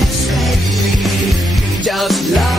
best friend. Just love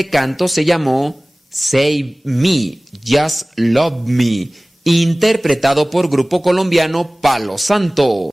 Este canto se llamó Save Me, Just Love Me, interpretado por grupo colombiano Palo Santo.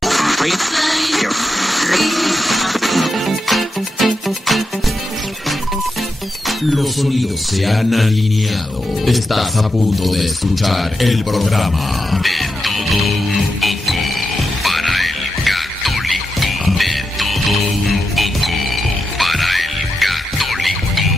Los sonidos se han alineado. Estás a punto de escuchar el programa.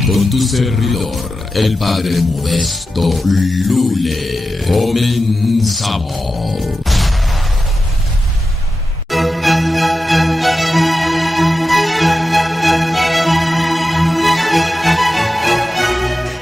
Con tu servidor, el padre modesto Lule. Comenzamos.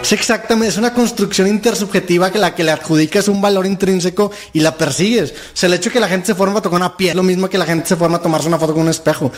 Es exactamente, es una construcción intersubjetiva que la que le adjudicas un valor intrínseco y la persigues. O sea, el hecho de que la gente se forma a tocar una piel, lo mismo que la gente se forma a tomarse una foto con un espejo.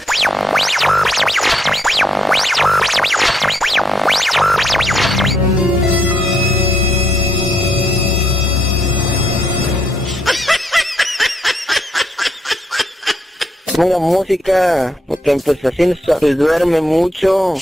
Ponga música, porque pues así pues, duerme mucho.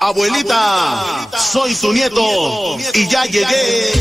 Abuelita, soy su nieto y ya llegué.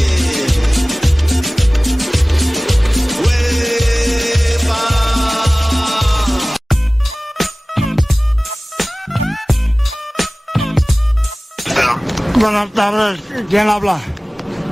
Buenas tardes, ¿quién habla?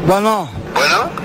Bueno. Bueno.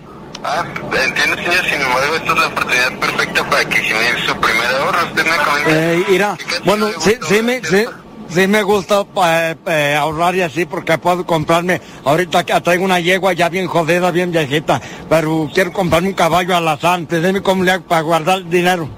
Ah, entiendo, señor. Sin embargo, esta es la oportunidad perfecta para que genere su primer ahorro. Usted me comenta. Eh, mira, bueno, sí, sí me, sí, sí me gusta eh, eh, ahorrar y así porque puedo comprarme, ahorita traigo una yegua ya bien jodida, bien viejita, pero quiero comprarme un caballo alazán, dime cómo le hago para guardar el dinero.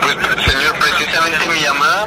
Pues, señor, precisamente mi llamada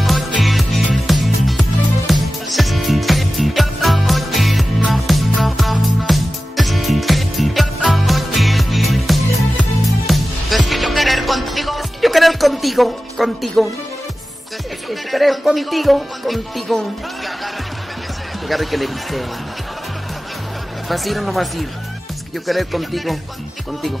Agarre que le viste. ¿Vas a ir o no vas a ir? Es que yo querer contigo, contigo.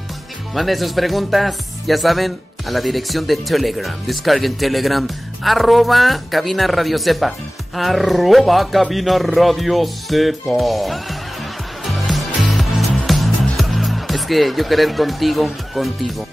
Manden sus preguntas, ya saben, a la dirección de Telegram. Descarguen Telegram. Arroba cabina radio sepa. Arroba cabina radio sepa. Es que yo querer contigo, contigo.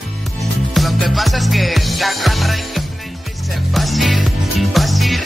Lo que pasa es que que agarra y que me dice fácil, fácil.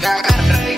Que agarra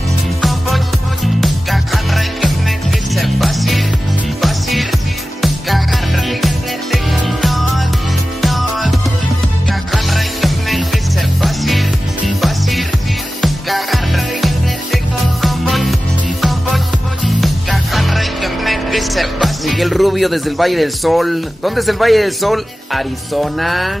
Miguel Rubio desde el Valle del Sol. ¿Dónde es el Valle del Sol? Arizona.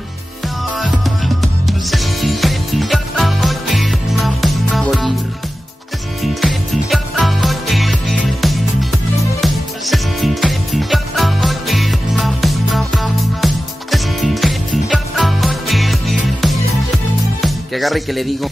Que agarre y que le digo.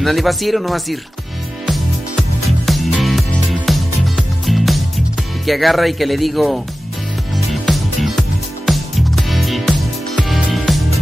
Benali, ¿vas a ir o no vas a ir? Y que agarra y que le digo.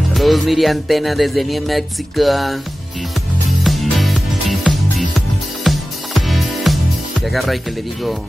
Saludos, Miri Antena desde New Mexico. Que agarra y que le digo.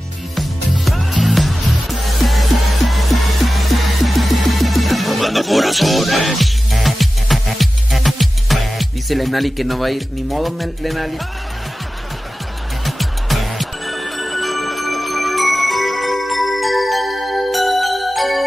Tomando corazones. Dice Lenali que no va a ir. Ni modo, Lenali.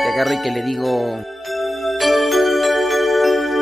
Que agarra y que le digo.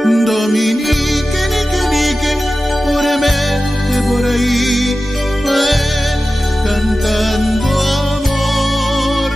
Dominique, nique, nique, puramente por ahí, va él cantando amor.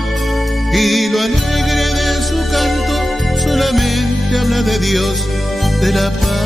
Y lo alegre de su canto solamente habla de Dios, de la paz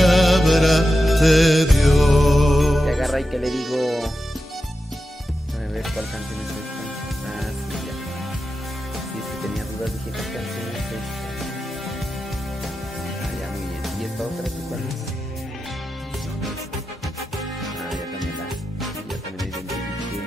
sabrá de. Que agarra y que le digo. A ver cuál canción es esta. Ah, sí, ya. Sí, es que tenía dudas, dije, ¿qué canción es esta? Ah, ya, muy bien. ¿Y esta otra, cuál es? Ah, ya también la. Ya también la identifiqué.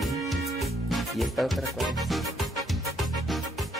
¿Y esta otra cuál es?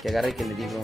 Que agarra y que le digo.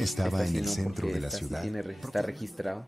Estaba Esta en el no, centro de la sí ciudad. tiene re- está registrado.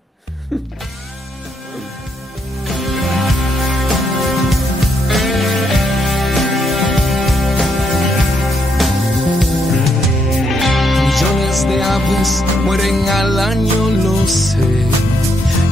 Millones de aves mueren al año, lo sé.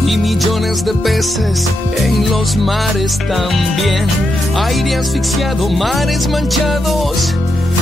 Y millones de peces en los mares también. Aire asfixiado, mares manchados.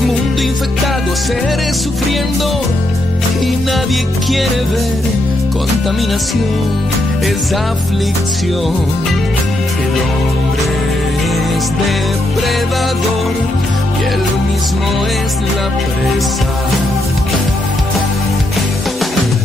Mundo infectado, seres sufriendo. Y nadie quiere ver contaminación, es aflicción. El hombre es depredador y él mismo es la presa.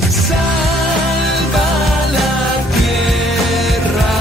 Salva la tierra,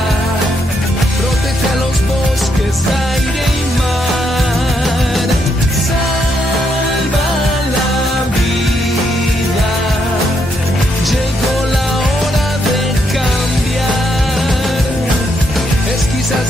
protege los bosques, aire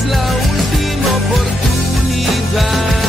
Es la última oportunidad.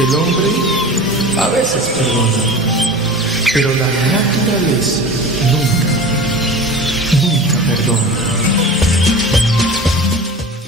El hombre a veces perdona. Pero la naturaleza nunca, nunca perdona.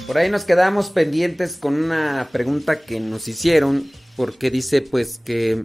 Por ahí nos quedamos pendientes con una pregunta que nos hicieron, porque dice pues que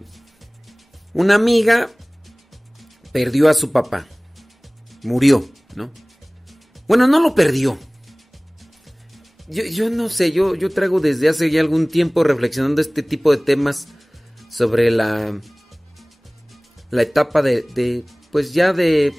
una amiga perdió a su papá, murió, ¿no? Bueno, no lo perdió. Yo, yo no sé, yo, yo traigo desde hace ya algún tiempo reflexionando este tipo de temas sobre la, la etapa de, de, pues ya de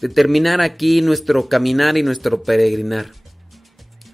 de terminar aquí nuestro caminar y nuestro peregrinar.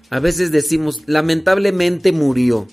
A veces decimos, lamentablemente murió.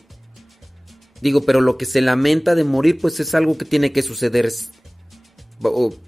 Digo, pero lo que se lamenta de morir, pues es algo que tiene que suceder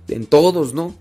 en todos, ¿no?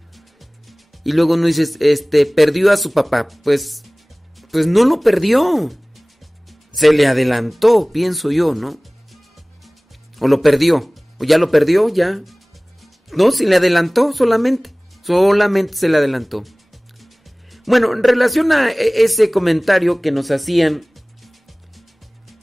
Y luego no dices, este, perdió a su papá. Pues, pues no lo perdió. Se le adelantó, pienso yo, ¿no? O lo perdió. O ya lo perdió, ya. No, se le adelantó solamente. Solamente se le adelantó. Bueno, en relación a e- ese comentario que nos hacían,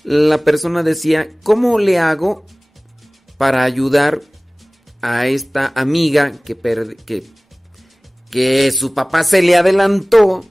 la persona decía, ¿cómo le hago para ayudar a esta amiga que, que, que su papá se le adelantó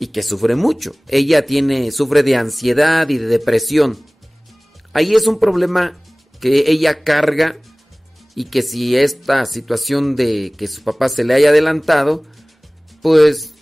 y que sufre mucho? Ella tiene, sufre de ansiedad y de depresión. Ahí es un problema que ella carga y que si esta situación de que su papá se le haya adelantado, pues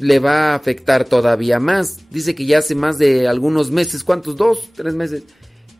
le va a afectar todavía más. Dice que ya hace más de algunos meses, ¿cuántos? Dos, tres meses,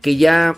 que ya,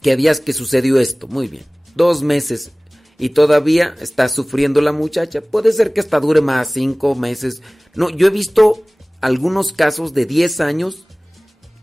que había que sucedió esto. Muy bien, dos meses y todavía está sufriendo la muchacha. Puede ser que hasta dure más, cinco meses. No, yo he visto algunos casos de 10 años.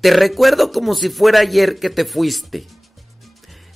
Te recuerdo como si fuera ayer que te fuiste.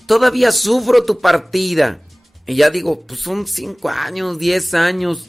Todavía sufro tu partida. Y ya digo, pues son 5 años, 10 años.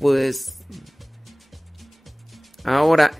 Pues... Ahora,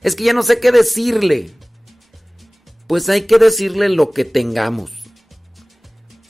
es que ya no sé qué decirle. Pues hay que decirle lo que tengamos.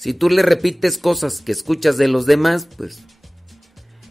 Si tú le repites cosas que escuchas de los demás, pues...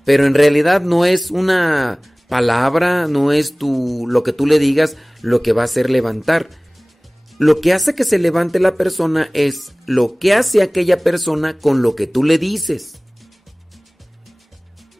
Pero en realidad no es una palabra, no es tu, lo que tú le digas lo que va a hacer levantar. Lo que hace que se levante la persona es lo que hace aquella persona con lo que tú le dices.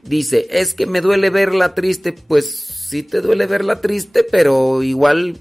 Dice, es que me duele verla triste, pues sí te duele verla triste, pero igual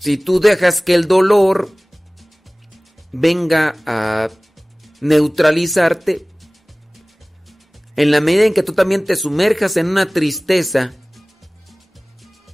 si tú dejas que el dolor venga a neutralizarte, en la medida en que tú también te sumerjas en una tristeza,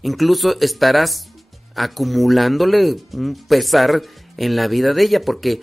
incluso estarás acumulándole un pesar en la vida de ella, porque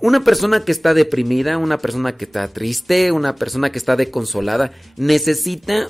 una persona que está deprimida, una persona que está triste, una persona que está desconsolada, necesita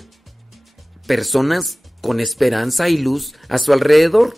personas con esperanza y luz a su alrededor.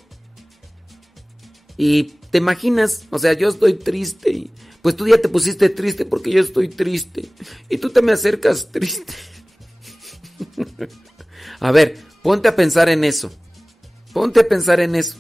Y te imaginas, o sea, yo estoy triste y pues tú ya te pusiste triste porque yo estoy triste y tú te me acercas triste. a ver, ponte a pensar en eso. Ponte a pensar en eso.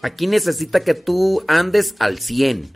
Aquí necesita que tú andes al 100,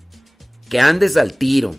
que andes al tiro,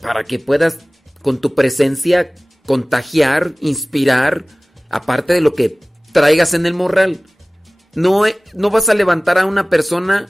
para que puedas con tu presencia contagiar, inspirar, aparte de lo que traigas en el morral. No, no vas a levantar a una persona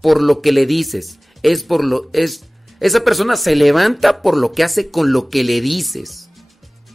por lo que le dices, es por lo es esa persona se levanta por lo que hace con lo que le dices.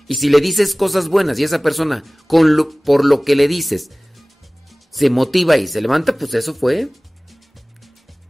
Y si le dices cosas buenas y esa persona con lo- por lo que le dices se motiva y se levanta, pues eso fue.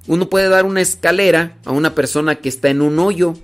Uno puede dar una escalera a una persona que está en un hoyo.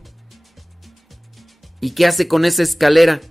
¿Y qué hace con esa escalera?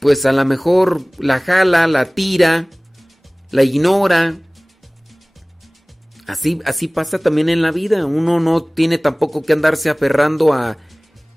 Pues a lo mejor la jala, la tira, la ignora. Así, así pasa también en la vida. Uno no tiene tampoco que andarse aferrando a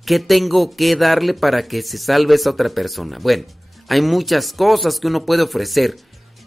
qué tengo que darle para que se salve esa otra persona. Bueno, hay muchas cosas que uno puede ofrecer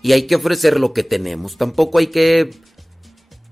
y hay que ofrecer lo que tenemos. Tampoco hay que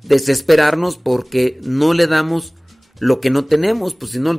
desesperarnos porque no le damos lo que no tenemos, pues si no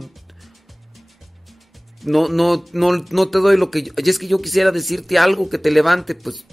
no, no, no, no te doy lo que yo. y es que yo quisiera decirte algo que te levante, pues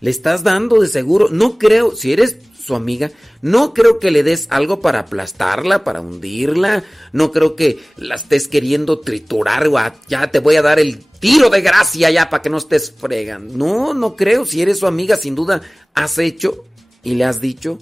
le estás dando de seguro. No creo, si eres su amiga, no creo que le des algo para aplastarla, para hundirla. No creo que la estés queriendo triturar ya te voy a dar el tiro de gracia ya para que no estés fregan. No, no creo. Si eres su amiga, sin duda has hecho y le has dicho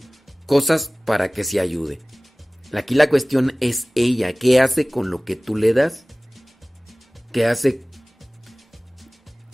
cosas para que se ayude. Aquí la cuestión es ella. ¿Qué hace con lo que tú le das? ¿Qué hace?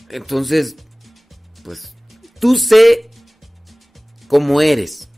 Entonces, pues, tú sé cómo eres.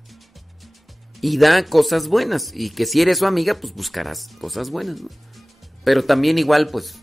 Y da cosas buenas. Y que si eres su amiga, pues buscarás cosas buenas. Pero también igual, pues,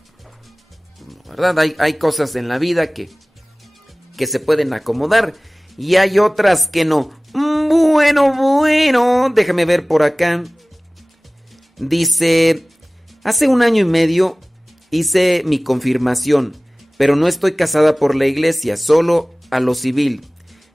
¿verdad? Hay, hay cosas en la vida que, que se pueden acomodar. Y hay otras que no. Bueno, bueno, déjame ver por acá. Dice, hace un año y medio hice mi confirmación, pero no estoy casada por la iglesia, solo a lo civil.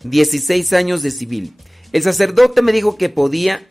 16 años de civil. El sacerdote me dijo que podía,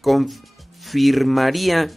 confirmaría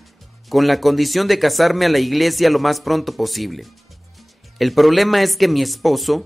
con la condición de casarme a la iglesia lo más pronto posible. El problema es que mi esposo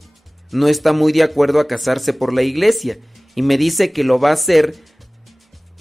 no está muy de acuerdo a casarse por la iglesia y me dice que lo va a hacer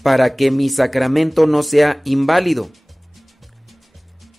para que mi sacramento no sea inválido.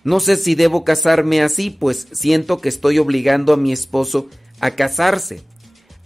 No sé si debo casarme así, pues siento que estoy obligando a mi esposo a casarse.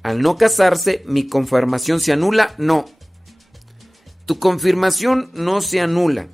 Al no casarse, mi confirmación se anula. No. Tu confirmación no se anula.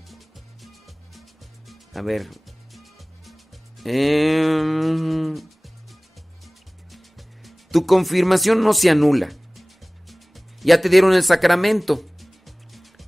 A ver. Em, tu confirmación no se anula. Ya te dieron el sacramento.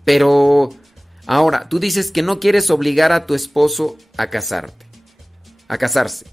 Pero ahora, tú dices que no quieres obligar a tu esposo a casarte. A casarse.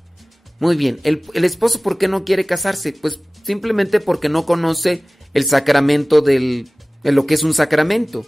Muy bien. ¿El, esposo por qué no quiere casarse? Pues simplemente porque no conoce el sacramento del, de lo que es un sacramento.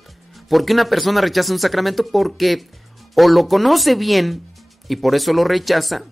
¿Por qué una persona rechaza un sacramento? Porque o lo conoce bien y por eso lo rechaza,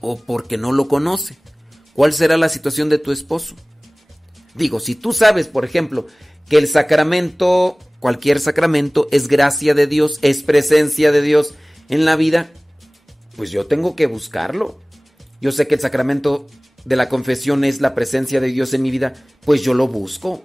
o porque no lo conoce. ¿Cuál será la situación de tu esposo? Digo, si tú sabes, por ejemplo, que el sacramento, cualquier sacramento, es gracia de Dios, es presencia de Dios en la vida, pues yo tengo que buscarlo. Yo sé que el sacramento de la confesión es la presencia de Dios en mi vida, pues yo lo busco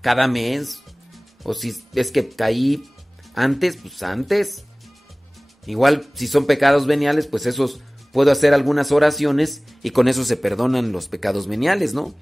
cada mes. O si es que caí antes, pues antes. Igual si son pecados veniales, pues esos puedo hacer algunas oraciones y con eso se perdonan los pecados veniales, ¿no?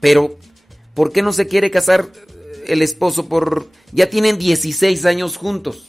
Pero, ¿por qué no se quiere casar el esposo por... Ya tienen 16 años juntos.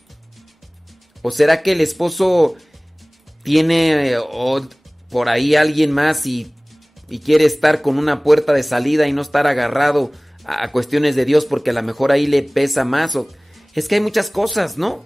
¿O será que el esposo tiene eh, por ahí alguien más y, y quiere estar con una puerta de salida y no estar agarrado a cuestiones de Dios porque a lo mejor ahí le pesa más? O... Es que hay muchas cosas, ¿no?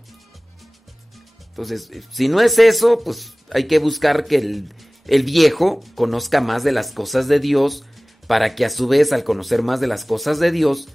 Entonces, si no es eso, pues hay que buscar que el, el, viejo conozca más de las cosas de Dios para que a su vez al conocer más de las cosas de Dios,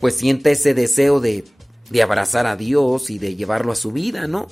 pues sienta ese deseo de, de abrazar a Dios y de llevarlo a su vida, ¿no?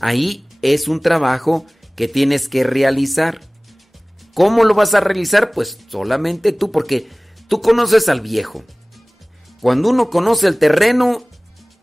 Ahí es un trabajo que tienes que realizar. ¿Cómo lo vas a realizar? Pues solamente tú, porque tú conoces al viejo. Cuando uno conoce el terreno,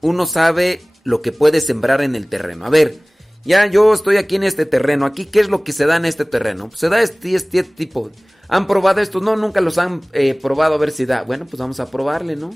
uno sabe lo que puede sembrar en el terreno. A ver, ya yo estoy aquí en este terreno. Aquí, ¿qué es lo que se da en este terreno? se da este, este tipo. ¿Han probado esto? No, nunca los han eh, probado a ver si da. Bueno, pues vamos a probarle, ¿no?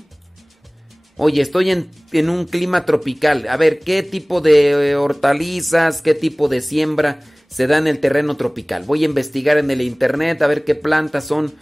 Oye, estoy en, en un clima tropical. A ver, ¿qué tipo de eh, hortalizas, qué tipo de siembra se da en el terreno tropical? Voy a investigar en el internet a ver qué plantas son.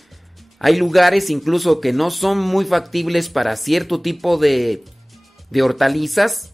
Hay lugares incluso que no son muy factibles para cierto tipo de, de hortalizas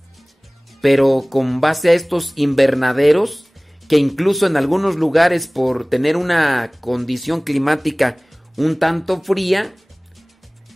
pero con base a estos invernaderos que incluso en algunos lugares por tener una condición climática un tanto fría,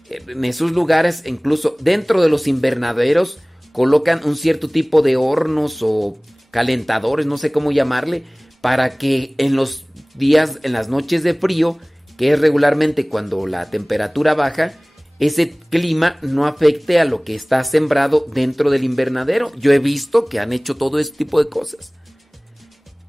en esos lugares incluso dentro de los invernaderos colocan un cierto tipo de hornos o calentadores, no sé cómo llamarle, para que en los días, en las noches de frío, que es regularmente cuando la temperatura baja, ese clima no afecte a lo que está sembrado dentro del invernadero. Yo he visto que han hecho todo ese tipo de cosas.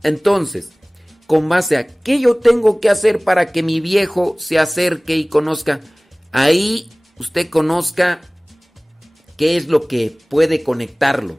Entonces, con base a qué yo tengo que hacer para que mi viejo se acerque y conozca, ahí usted conozca qué es lo que puede conectarlo.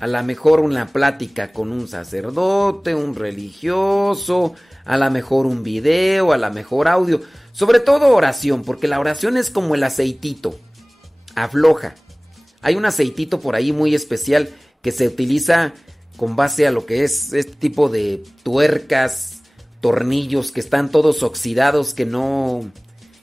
A lo mejor una plática con un sacerdote, un religioso, a lo mejor un video, a lo mejor audio. Sobre todo oración, porque la oración es como el aceitito. Afloja. Hay un aceitito por ahí muy especial que se utiliza con base a lo que es este tipo de tuercas, tornillos que están todos oxidados que no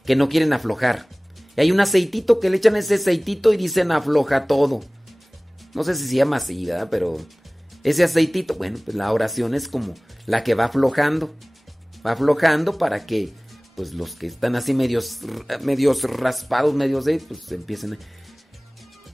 que no quieren aflojar. Y hay un aceitito que le echan ese aceitito y dicen afloja todo. No sé si se llama así, ¿verdad? Pero ese aceitito, bueno, pues la oración es como la que va aflojando. Va aflojando para que pues los que están así medios, medios raspados, medios de, pues empiecen.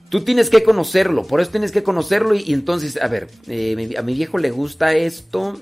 Tú tienes que conocerlo, por eso tienes que conocerlo y, entonces, a ver, eh, a mi viejo le gusta esto,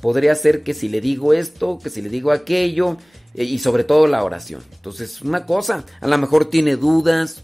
podría ser que si le digo esto, que si le digo aquello, eh, y sobre todo la oración. Entonces, una cosa, a lo mejor tiene dudas,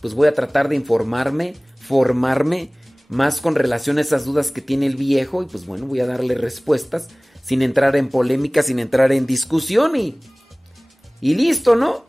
pues voy a tratar de informarme, formarme más con relación a esas dudas que tiene el viejo y pues bueno, voy a darle respuestas sin entrar en polémica, sin entrar en discusión y, y listo, ¿no?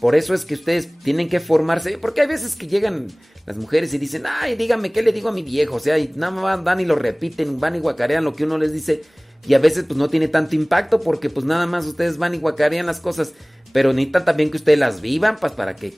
Por eso es que ustedes tienen que formarse, porque hay veces que llegan las mujeres y dicen, ay, dígame, ¿qué le digo a mi viejo? O sea, y nada más van y lo repiten, van y guacarean lo que uno les dice y a veces pues no tiene tanto impacto porque pues nada más ustedes van y guacarean las cosas, pero necesitan también que ustedes las vivan pues para que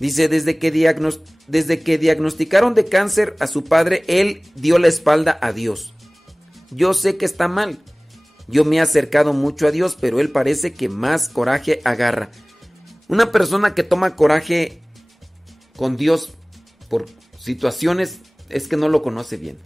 Dice, desde que, desde diagnosticaron de cáncer a su padre, él dio la espalda a Dios. Yo sé que está mal. Yo me he acercado mucho a Dios, pero él parece que más coraje agarra. Una persona que toma coraje con Dios por situaciones es que no lo conoce bien.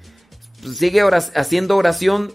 Pues sigue oras- haciendo oración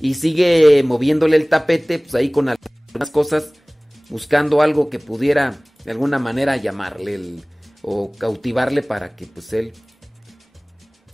y sigue moviéndole el tapete, pues ahí con algunas cosas, buscando algo que pudiera de alguna manera llamarle el- o cautivarle para que pues él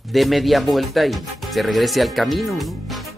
dé media vuelta y se regrese al camino, ¿no?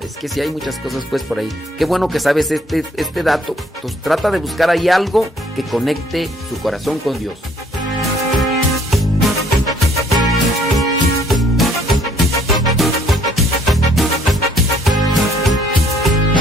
Es que sí hay muchas cosas pues por ahí. Qué bueno que sabes este, este dato. Entonces trata de buscar ahí algo que conecte su corazón con Dios.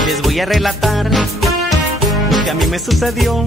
Les voy a relatar lo que a mí me sucedió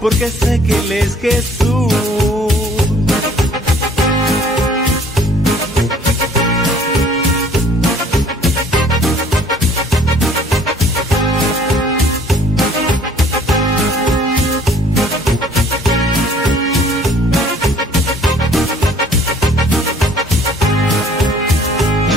porque sé que Él es Jesús.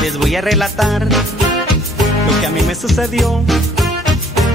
Les voy a relatar lo que a mí me sucedió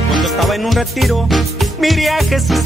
cuando estaba en un retiro. Miré a Jesús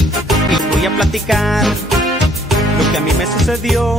a platicar lo que a mí me sucedió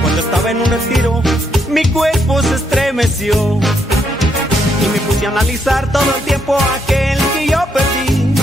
cuando estaba en un retiro. Mi cuerpo se estremeció y me puse a analizar todo el tiempo aquel que yo perdí.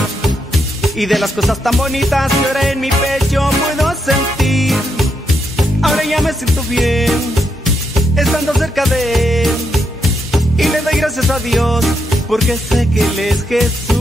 Y de las cosas tan bonitas que ahora en mi pecho puedo sentir. Ahora ya me siento bien, estando cerca de Él. Y le doy gracias a Dios, porque sé que Él es Jesús.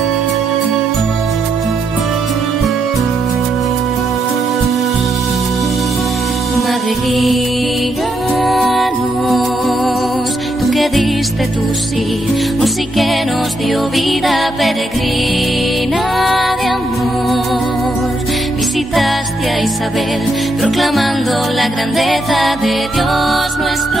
Proclamando la grandeza de Dios nuestro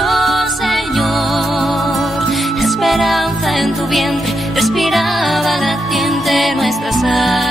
Señor. Esperanza en tu vientre respiraba latiente nuestra salvación.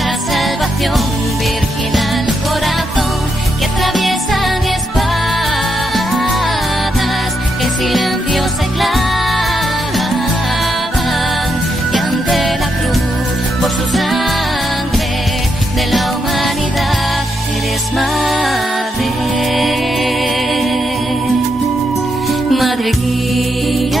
Madre guíanos,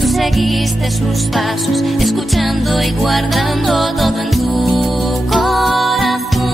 tú seguiste sus pasos, escuchando y guardando todo en tu corazón,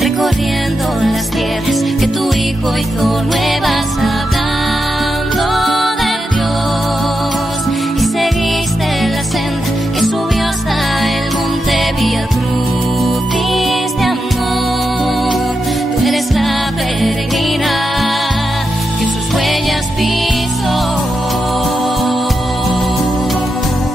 recorriendo las tierras que tu hijo hizo nuevas, hablando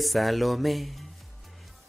Salomé,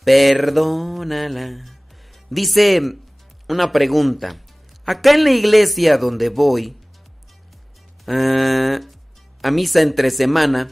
perdónala. Dice una pregunta. Acá en la iglesia donde voy, ah, a misa entre semana,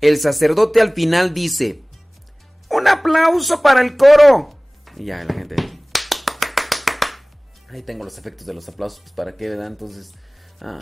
el sacerdote al final dice, un aplauso para el coro. Y ya la gente... Ahí tengo los efectos de los aplausos, pues para qué, ¿verdad? Entonces... ah.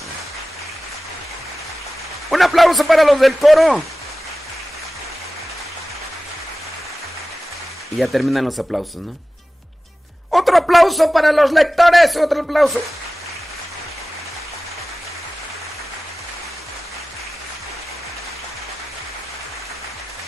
Un aplauso para los del coro. Y ya terminan los aplausos, ¿no? Otro aplauso para los lectores, otro aplauso.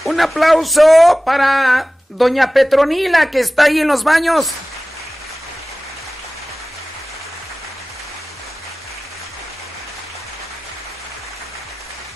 Un aplauso para doña Petronila que está ahí en los baños.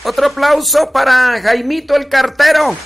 Otro aplauso para Jaimito el cartero.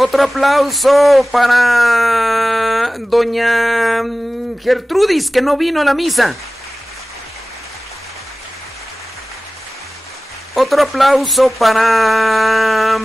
Otro aplauso para doña Gertrudis que no vino a la misa. Otro aplauso para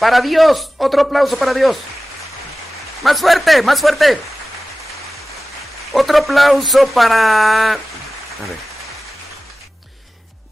para Dios, otro aplauso para Dios. Más fuerte, más fuerte. Otro aplauso para... A ver.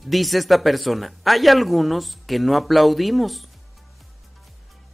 Dice esta persona, hay algunos que no aplaudimos.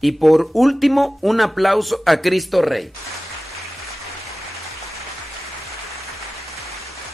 Y por último, un aplauso a Cristo Rey.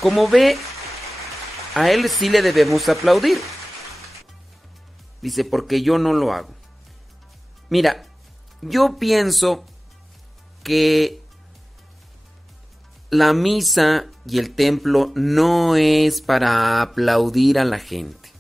Como ve, a él sí le debemos aplaudir. Dice, porque yo no lo hago. Mira, yo pienso que la misa y el templo no es para aplaudir a la gente.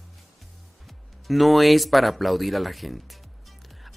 No es para aplaudir a la gente.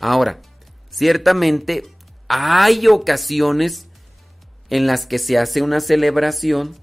Ahora, ciertamente hay ocasiones en las que se hace una celebración,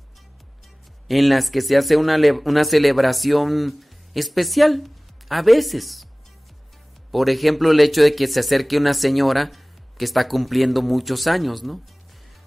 en las que se hace una, una celebración especial, a veces. Por ejemplo, el hecho de que se acerque una señora que está cumpliendo muchos años, ¿no?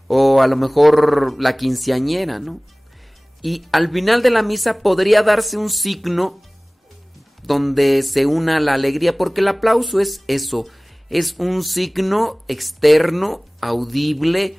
O a lo mejor la quinceañera, ¿no? Y al final de la misa podría darse un signo donde se una la alegría, porque el aplauso es eso, es un signo externo, audible,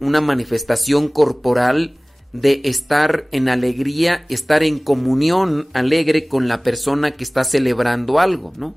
una manifestación corporal de estar en alegría, estar en comunión alegre con la persona que está celebrando algo, ¿no?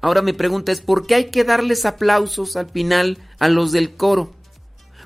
Ahora mi pregunta es, ¿por qué hay que darles aplausos al final a los del coro?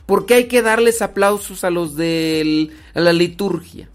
¿Por qué hay que darles aplausos a los de la liturgia?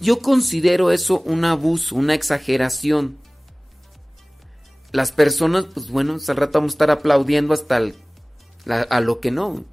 Yo considero eso un abuso, una exageración. Las personas, pues bueno, al rato vamos a estar aplaudiendo hasta a lo que no.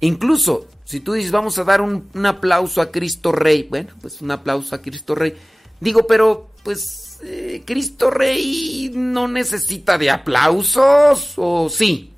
Incluso, si tú dices, vamos a dar un, un, aplauso a Cristo Rey, bueno, pues un aplauso a Cristo Rey. Digo, pero, pues, eh, Cristo Rey no necesita de aplausos, ¿o sí?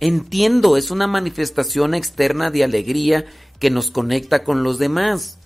Entiendo, es una manifestación externa de alegría que nos conecta con los demás.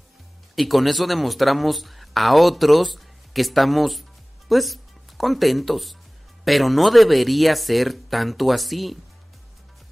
Y con eso demostramos a otros que estamos, pues, contentos. Pero no debería ser tanto así.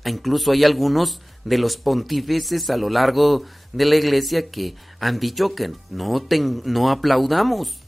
Incluso hay algunos de los pontífices a lo largo de la iglesia que han dicho que no, no aplaudamos.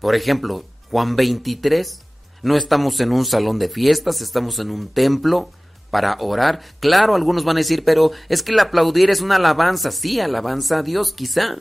Por ejemplo, Juan 23. No estamos en un salón de fiestas, estamos en un templo para orar. Claro, algunos van a decir, pero es que el aplaudir es una alabanza. Sí, alabanza a Dios, quizá.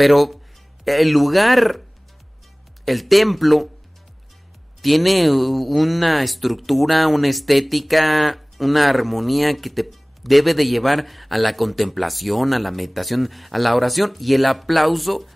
Pero el lugar, el templo, tiene una estructura, una estética, una armonía que te debe de llevar a la contemplación, a la meditación, a la oración. Y el aplauso,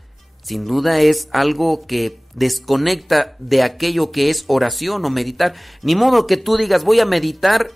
sin duda, es algo que desconecta de aquello que es oración o meditar. Ni modo que tú digas, voy a meditar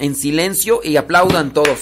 en silencio y aplaudan todos.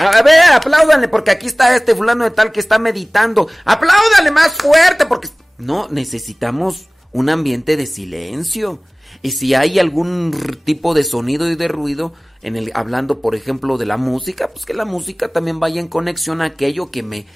A ver, apláudanle porque aquí está este fulano de tal que está meditando. Apláudanle más fuerte porque... No, necesitamos un ambiente de silencio. Y si hay algún tipo de sonido y de ruido, en el, hablando por ejemplo de la música, pues que la música también vaya en conexión a aquello que me,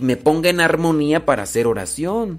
me ponga en armonía para hacer oración.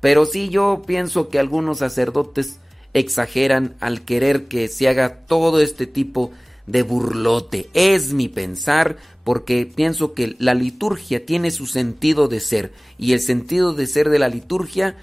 Pero sí yo pienso que algunos sacerdotes exageran al querer que se haga todo este tipo de burlote. Es mi pensar, porque pienso que la liturgia tiene su sentido de ser y el sentido de ser de la liturgia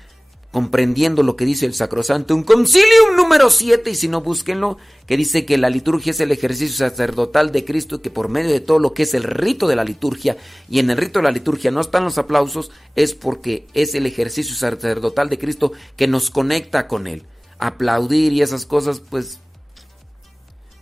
comprendiendo lo que dice el Sacrosanto, un concilium número 7, y si no búsquenlo, que dice que la liturgia es el ejercicio sacerdotal de Cristo y que por medio de todo lo que es el rito de la liturgia, y en el rito de la liturgia no están los aplausos, es porque es el ejercicio sacerdotal de Cristo que nos conecta con Él. Aplaudir y esas cosas, pues,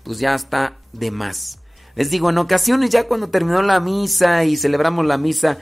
pues ya está de más. Les digo, en ocasiones ya cuando terminó la misa y celebramos la misa,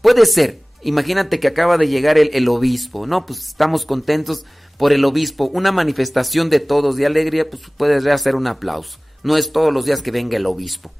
puede ser, Imagínate que acaba de llegar el, obispo, ¿no? Pues estamos contentos por el obispo. Una manifestación de todos de alegría, pues puedes hacer un aplauso. No es todos los días que venga el obispo.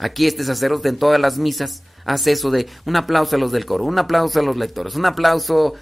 Aquí este sacerdote en todas las misas hace eso de un aplauso a los del coro, un aplauso a los lectores, un aplauso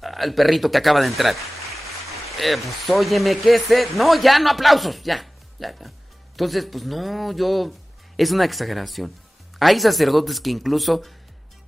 al perrito que acaba de entrar. Eh, pues óyeme, ¿qué sé? No, ya no aplausos, ya, ya, ya. Entonces, pues no, yo... Es una exageración. Hay sacerdotes que incluso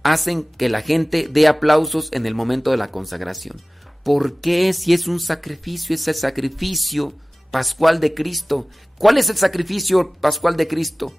hacen que la gente dé aplausos en el momento de la consagración. ¿Por qué si es un sacrificio, es el sacrificio pascual de Cristo? ¿Cuál es el sacrificio pascual de Cristo?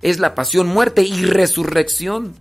Es la pasión, muerte y resurrección.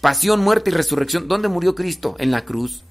Pasión, muerte y resurrección. ¿Dónde murió Cristo? En la cruz.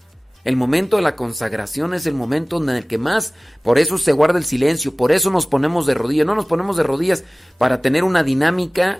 El momento de la consagración es el momento en el que más, por eso se guarda el silencio, por eso nos ponemos de rodillas. No nos ponemos de rodillas para tener una dinámica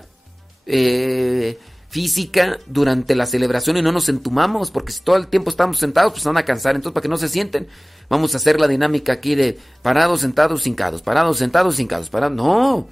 eh, física durante la celebración y no nos entumamos, porque si todo el tiempo estamos sentados, pues van a cansar. Entonces, para que no se sienten, vamos a hacer la dinámica aquí de parados, sentados, hincados, parados, sentados, hincados, parados. No.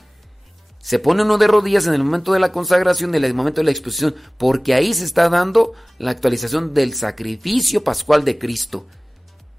Se pone uno de rodillas en el momento de la consagración, en el momento de la exposición, porque ahí se está dando la actualización del sacrificio pascual de Cristo.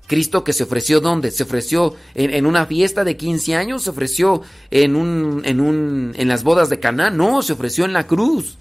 Cristo que se ofreció ¿dónde? Se ofreció en, una fiesta de 15 años, se ofreció en un, en un, en las bodas de Caná, no, se ofreció en la cruz.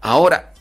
Ahora,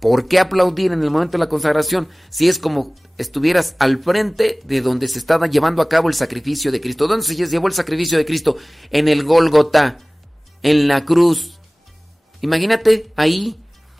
¿por qué aplaudir en el momento de la consagración si es como estuvieras al frente de donde se estaba llevando a cabo el sacrificio de Cristo? ¿Dónde se llevó el sacrificio de Cristo? En el Gólgota, en la cruz. Imagínate ahí,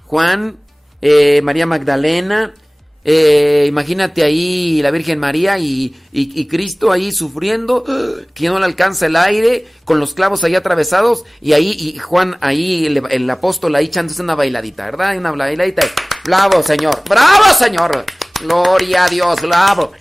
Juan, eh, María Magdalena, eh, imagínate ahí la Virgen María y, Cristo ahí sufriendo, que no le alcanza el aire, con los clavos ahí atravesados, y ahí y Juan ahí, el, apóstol ahí echándose una bailadita, ¿verdad? Una bailadita. Bravo, Señor. Bravo, Señor. Gloria a Dios, bravo.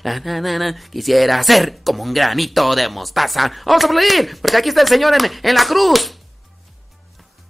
Quisiera ser como un granito de mostaza. Vamos a aplaudir, porque aquí está el Señor en, en la cruz.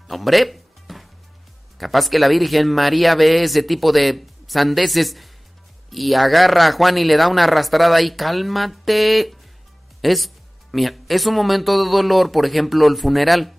Hombre, capaz que la Virgen María ve ese tipo de sandeces y agarra a Juan y le da una arrastrada ahí, cálmate. Es, mira, es un momento de dolor, por ejemplo, el funeral.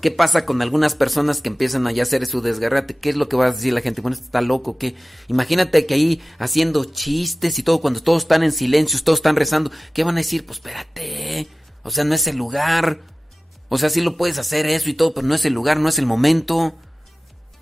¿Qué pasa con algunas personas que empiezan a hacer su desgarrate? ¿Qué es lo que va a decir la gente? Bueno, está loco, ¿qué? Imagínate que ahí haciendo chistes y todo, cuando todos están en silencio, todos están rezando, ¿qué van a decir? Pues espérate, o sea, no es el lugar. O sea, sí lo puedes hacer eso y todo, pero no es el lugar, no es el momento.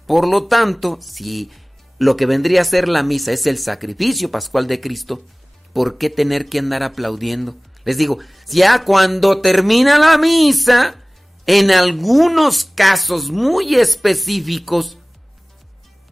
Por lo tanto, si lo que vendría a ser la misa es el sacrificio pascual de Cristo, ¿por qué tener que andar aplaudiendo? Les digo, ya cuando termina la misa, en algunos casos muy específicos,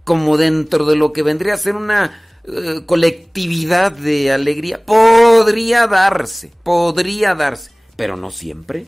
como dentro de lo que vendría a ser una eh, colectividad de alegría, podría darse, podría darse, pero no siempre,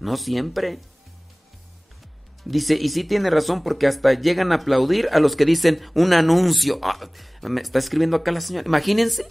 no siempre. Dice, y sí tiene razón porque hasta llegan a aplaudir a los que dicen un anuncio. Ah, me está escribiendo acá la señora. Imagínense.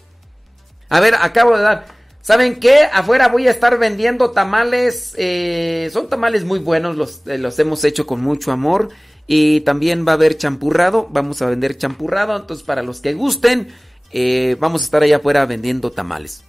A ver, acabo de dar. ¿Saben qué? Afuera voy a estar vendiendo tamales. Eh, son tamales muy buenos, los, eh, los hemos hecho con mucho amor. Y también va a haber champurrado. Vamos a vender champurrado. Entonces, para los que gusten, eh, vamos a estar allá afuera vendiendo tamales.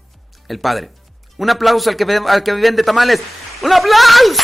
El padre. Un aplauso al que, al que vende tamales. ¡Un aplauso!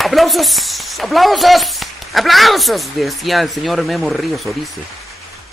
¡Aplausos! ¡Aplausos! ¡Aplausos! Decía el señor Memo Ríos, o dice.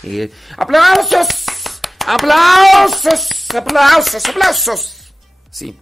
Eh, ¡Aplausos! ¡Aplausos! ¡Aplausos! ¡Aplausos! Sí.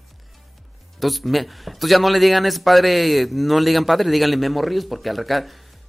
Entonces, entonces ya no le digan ese padre, no le digan padre, díganle Memo Ríos, porque al recado.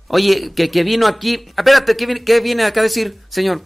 Oye, que, que vino aquí. Espérate, ¿qué viene, ¿qué viene acá a decir, señor?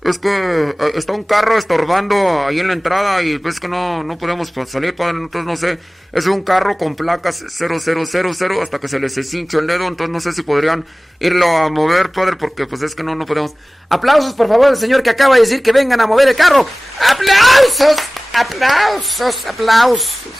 Es que eh, está un carro estorbando ahí en la entrada y ves que no, no podemos salir, padre. Entonces no sé, es un carro con placas 0000 hasta que se les hinche el dedo. Entonces no sé si podrían irlo a mover, padre, porque pues es que no, no podemos. Aplausos, por favor, el señor que acaba de decir que vengan a mover el carro. ¡Aplausos! ¡Aplausos! ¡Aplausos!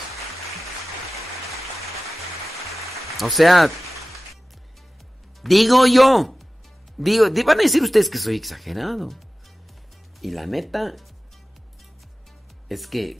O sea, Digo yo. Digo, di- van a decir ustedes que soy exagerado. Y la neta es que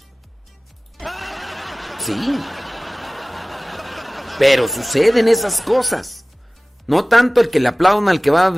sí. Pero suceden esas cosas. No tanto el que le aplaudan al que va,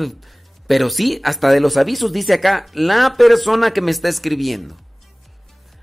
pero sí, hasta de los avisos dice acá la persona que me está escribiendo.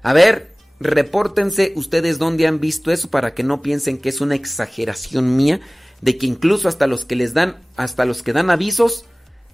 A ver, repórtense ustedes dónde han visto eso para que no piensen que es una exageración mía de que incluso hasta los que les dan, hasta los que dan avisos,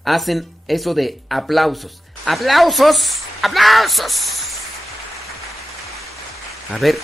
hacen eso de aplausos. ¡Aplausos! ¡Aplausos! A ver.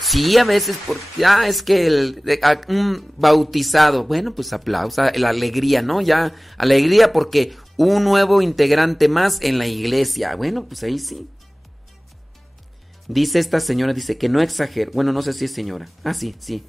Sí, a veces, porque ah, es que el, un bautizado, bueno, pues aplausa, la alegría, ¿no? Ya, alegría porque un nuevo integrante más en la iglesia. Bueno, pues ahí sí. Dice esta señora, dice que no exagero. Bueno, no sé si es señora. Ah, sí, sí.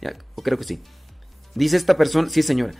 Ya, creo que sí. Dice esta persona, sí, señora.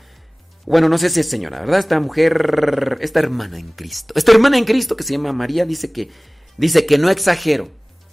Bueno, no sé si es señora, ¿verdad? Esta mujer, esta hermana en Cristo. Esta hermana en Cristo que se llama María dice que dice que no exagero,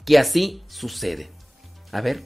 que así sucede. A ver.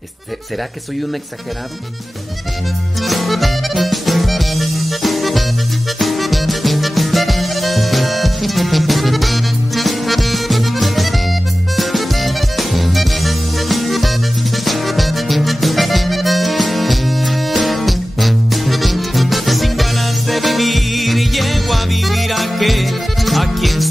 este, ¿Será que soy un exagerado?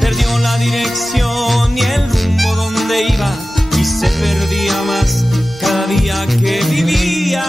Perdió la dirección y el rumbo donde iba y se perdía más cada día que vivía.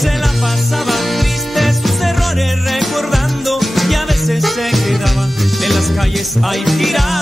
Se la pasaba triste sus errores recordando y a veces se quedaba en las calles ahí tirado.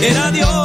Era Dios.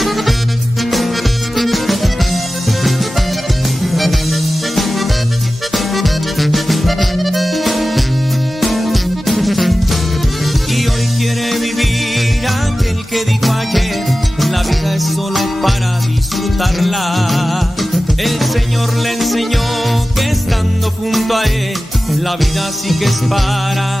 La vida sí que es para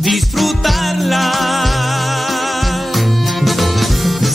disfrutarla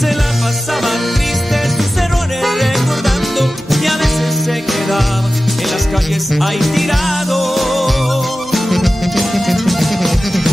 se la pasaba triste sus errores recordando y a veces se quedaba en las calles ahí tirado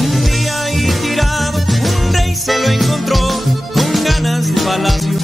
un día ahí tirado, un rey se lo encontró con ganas de palacio,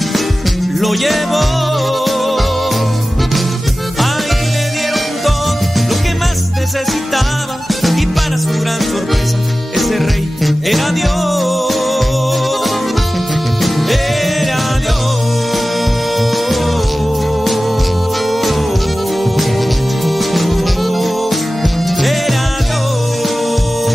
lo llevó.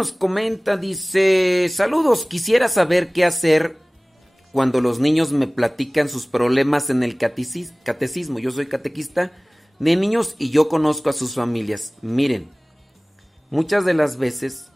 Nos comenta, dice, saludos, quisiera saber qué hacer cuando los niños me platican sus problemas en el catecis- catecismo. Yo soy catequista de niños y yo conozco a sus familias. Miren, muchas de las veces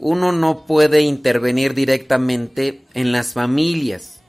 uno no puede intervenir directamente en las familias.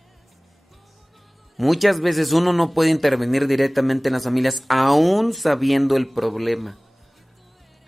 Muchas veces uno no puede intervenir directamente en las familias aún sabiendo el problema.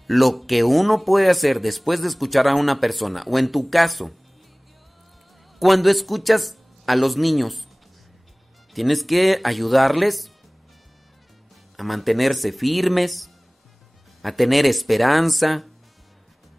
Lo que uno puede hacer después de escuchar a una persona, o en tu caso, cuando escuchas a los niños, tienes que ayudarles a mantenerse firmes, a tener esperanza,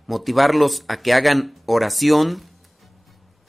motivarlos a que hagan oración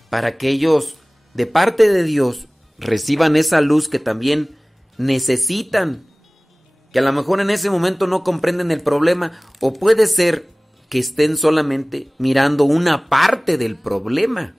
para que ellos, de parte de Dios, reciban esa luz que también necesitan, que a lo mejor en ese momento no comprenden el problema, o puede ser que estén solamente mirando una parte del problema.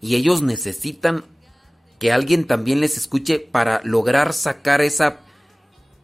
Y ellos necesitan que alguien también les escuche para lograr sacar esa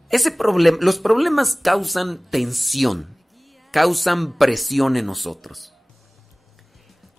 ese problema. Los problemas causan tensión, causan presión en nosotros.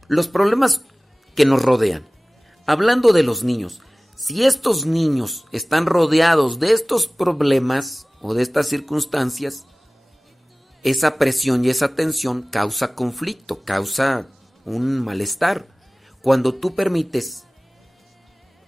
Los problemas que nos rodean. Hablando de los niños, si estos niños están rodeados de estos problemas o de estas circunstancias, esa presión y esa tensión causa conflicto, causa un malestar. Cuando tú permites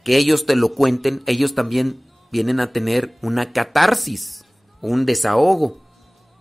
que ellos te lo cuenten, ellos también vienen a tener una catarsis, un desahogo.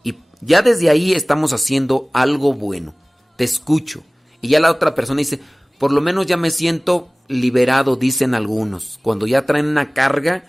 Y ya desde ahí estamos haciendo algo bueno. Te escucho. Y ya la otra persona dice, por lo menos ya me siento liberado, dicen algunos. Cuando ya traen una carga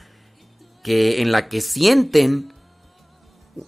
que en la que sienten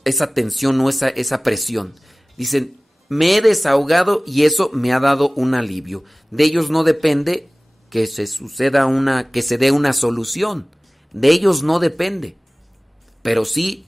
esa tensión o esa, esa presión. Dicen, me he desahogado y eso me ha dado un alivio. De ellos no depende que se suceda una, que se dé una solución. De ellos no depende. Pero sí,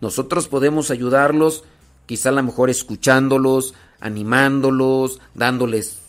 nosotros podemos ayudarlos, quizá a lo mejor escuchándolos, animándolos, dándoles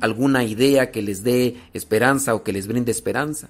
alguna idea que les dé esperanza o que les brinde esperanza.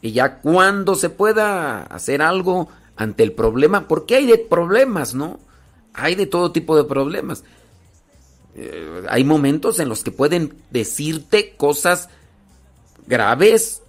Y ya cuando se pueda hacer algo ante el problema, porque hay de problemas, ¿no? Hay de todo tipo de problemas. Eh, hay momentos en los que pueden decirte cosas graves,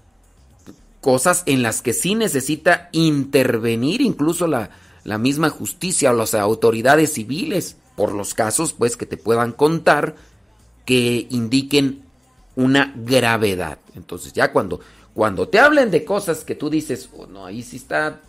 cosas en las que sí necesita intervenir incluso la, la misma justicia o las autoridades civiles, por los casos pues que te puedan contar que indiquen una gravedad. Entonces ya cuando, cuando te hablen de cosas que tú dices, oh, no, ahí sí está,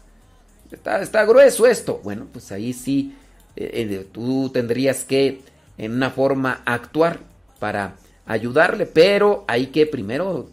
está, grueso esto, bueno, pues ahí sí eh, eh, tú tendrías que en una forma actuar para ayudarle, pero hay que primero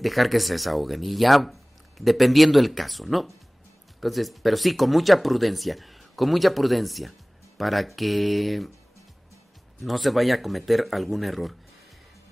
dejar que se desahoguen y ya dependiendo el caso, ¿no? Entonces, pero sí, con mucha prudencia, con mucha prudencia, para que no se vaya a cometer algún error.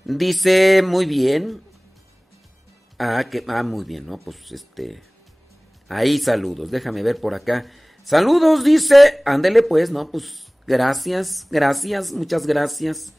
Dice, muy bien. Ah, que, ah, muy bien, ¿no? Pues este. Ahí saludos, déjame ver por acá. Saludos, dice. Ándele pues, ¿no? Pues gracias, gracias, muchas gracias.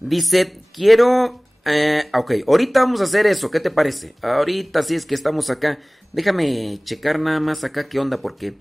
Dice, quiero eh, ok, ahorita vamos a hacer eso, ¿qué te parece? Ahorita sí es que estamos acá. Déjame checar nada más acá qué onda, porque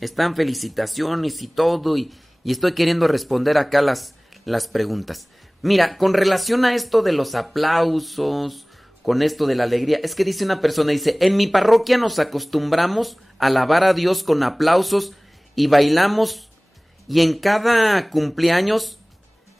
están felicitaciones y todo, y, estoy queriendo responder acá las, las preguntas. Mira, con relación a esto de los aplausos, con esto de la alegría, es que dice una persona, dice, en mi parroquia nos acostumbramos a alabar a Dios con aplausos y bailamos, y en cada cumpleaños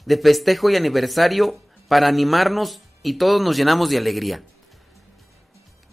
de festejo y aniversario, para animarnos y todos nos llenamos de alegría.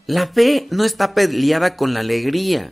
La fe no está peleada con la alegría.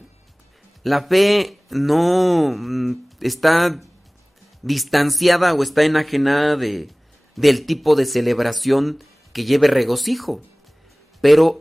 La fe no mm, está distanciada o está enajenada de, del tipo de celebración que lleve regocijo. Pero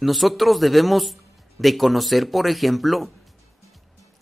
nosotros debemos de conocer, por ejemplo,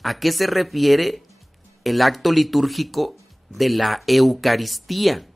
a qué se refiere el acto litúrgico de la Eucaristía.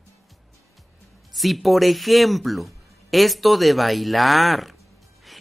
Si por ejemplo, esto de bailar,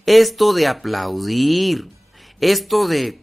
esto de aplaudir, esto de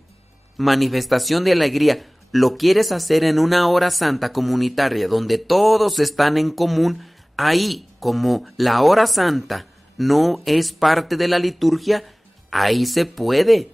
manifestación de alegría, lo quieres hacer en una hora santa comunitaria donde todos están en común, ahí como la hora santa no es parte de la liturgia, ahí se puede.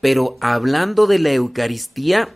Pero hablando de la Eucaristía,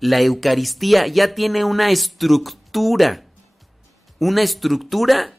la Eucaristía ya tiene una estructura una estructura,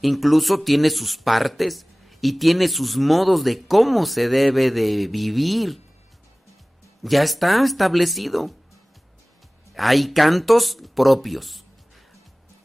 incluso tiene sus partes y tiene sus modos de cómo se debe de vivir. Ya está establecido. Hay cantos propios.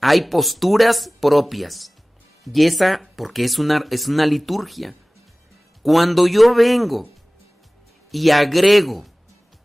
Hay posturas propias. Y esa, porque es una, es una liturgia. Cuando yo vengo y agrego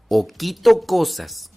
o quito cosas,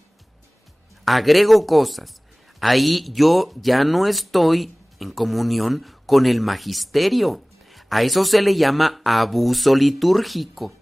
agrego cosas, ahí yo ya no estoy en comunión con el magisterio. A eso se le llama abuso litúrgico.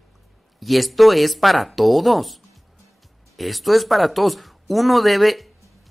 Y esto es para todos. Esto es para todos. Uno debe,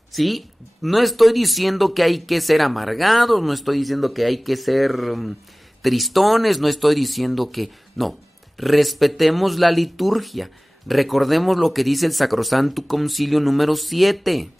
sí, no estoy diciendo que hay que ser amargados, no estoy diciendo que hay que ser um, tristones, no estoy diciendo que, no, respetemos la liturgia. Recordemos lo que dice el Sacrosanto Concilio número 7.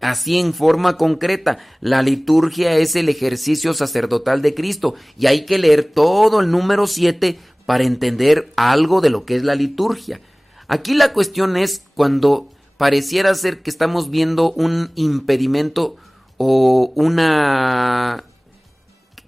Así en forma concreta, la liturgia es el ejercicio sacerdotal de Cristo y hay que leer todo el número 7 para entender algo de lo que es la liturgia. Aquí la cuestión es cuando pareciera ser que estamos viendo un impedimento o una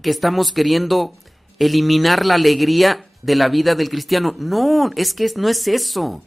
que estamos queriendo eliminar la alegría de la vida del cristiano. No, es que no es eso.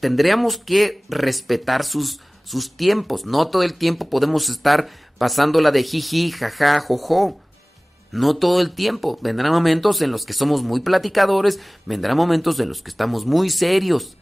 tendríamos que respetar sus, sus tiempos. No todo el tiempo podemos estar pasándola de jiji, jaja, jojo. No todo el tiempo. Vendrán momentos en los que somos muy platicadores, vendrán momentos en los que estamos muy serios.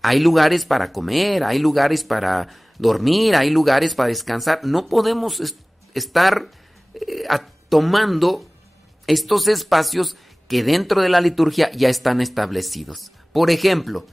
Hay lugares para comer, hay lugares para dormir, hay lugares para descansar. No podemos estar eh, tomando estos espacios que dentro de la liturgia ya están establecidos. Por ejemplo,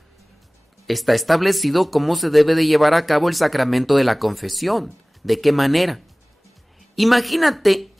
está establecido cómo se debe de llevar a cabo el sacramento de la confesión. ¿De qué manera? Imagínate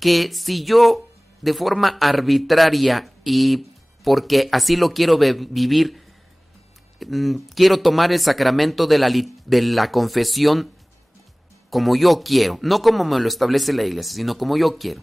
que si yo de forma arbitraria y porque así lo quiero vivir, mm, quiero tomar el sacramento de la, de la confesión como yo quiero, no como me lo establece la iglesia, sino como yo quiero.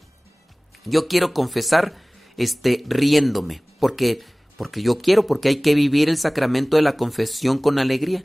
Yo quiero confesar este riéndome, porque porque yo quiero, porque hay que vivir el sacramento de la confesión con alegría.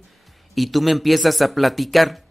Y tú me empiezas a platicar.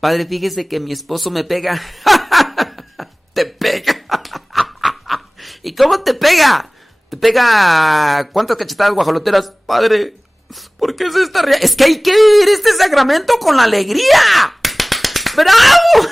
Padre, fíjese que mi esposo me pega. te pega. ¿Y cómo te pega? Te pega cuántas cachetadas guajoloteras, padre. ¿Por qué se está riendo? Es que hay que vivir este sacramento con alegría. ¡Bravo!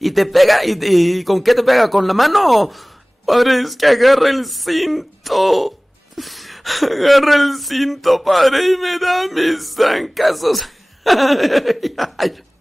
y te pega, y, y, ¿con qué te pega? ¿Con la mano? Padre, es que agarra el cinto. Agarra el cinto, padre, y me da mis zancazos.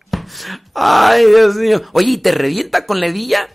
Ay, Dios mío. Oye, ¿y te revienta con la hebilla?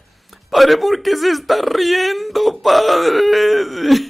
Padre, ¿por qué se está riendo, padre?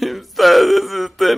Este,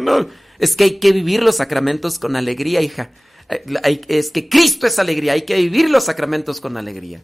es que hay que vivir los sacramentos con alegría, hija. Eh, es que Cristo es alegría, hay que vivir los sacramentos con alegría.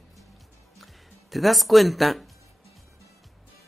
¿Te das cuenta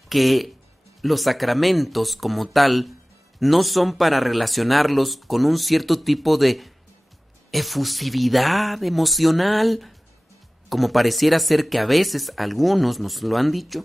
que los sacramentos como tal no son para relacionarlos con un cierto tipo de efusividad emocional, como pareciera ser que a veces algunos nos lo han dicho.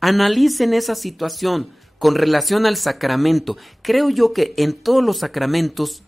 Analicen esa situación con relación al sacramento. Creo yo que en todos los sacramentos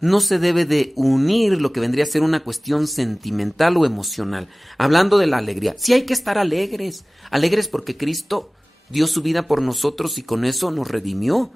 no se debe de unir lo que vendría a ser una cuestión sentimental o emocional. Hablando de la alegría, sí hay que estar alegres, alegres porque Cristo dio su vida por nosotros y con eso nos redimió.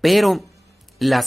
Pero la,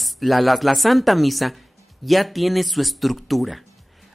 Santa Misa ya tiene su estructura.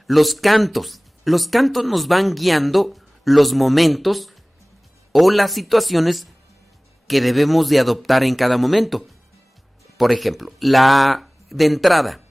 Los cantos, los cantos nos van guiando los momentos o las situaciones que debemos de adoptar en cada momento. Por ejemplo, la de entrada.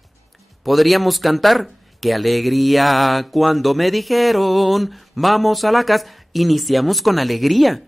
Podríamos cantar, qué alegría cuando me dijeron, vamos a la casa. Iniciamos con alegría.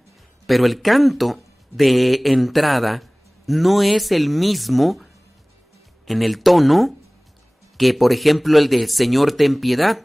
Pero el canto de entrada no es el mismo en el tono que, por ejemplo, el de Señor, ten piedad.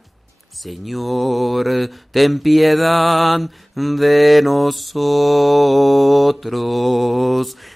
Señor, ten piedad de nosotros.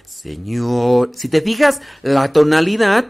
Señor, si te fijas, la tonalidad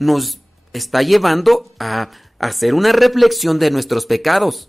nos está llevando a hacer una reflexión de nuestros pecados.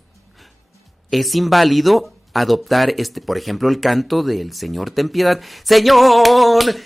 Es inválido adoptar este, por ejemplo, el canto del Señor ten piedad. Señor,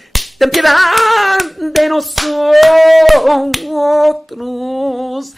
ten piedad de nosotros.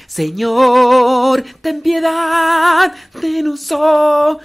Señor, ten piedad de nosotros.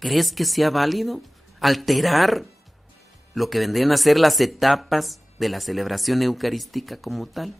¿Crees que sea válido alterar lo que vendrían a ser las etapas de la celebración eucarística como tal?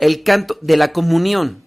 el canto de la comunión.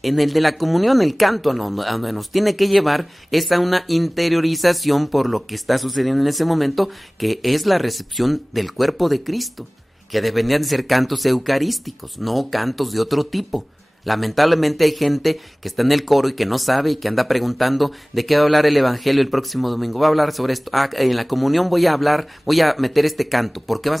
En el de la comunión, el canto a donde nos tiene que llevar es a una interiorización por lo que está sucediendo en ese momento, que es la recepción del cuerpo de Cristo, que deberían ser cantos eucarísticos, no cantos de otro tipo. Lamentablemente hay gente que está en el coro y que no sabe y que anda preguntando de qué va a hablar el Evangelio el próximo domingo. Va a hablar sobre esto. Ah, en la comunión voy a hablar, voy a meter este canto. ¿Por qué vas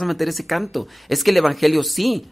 a meter ese canto? Es que el Evangelio sí.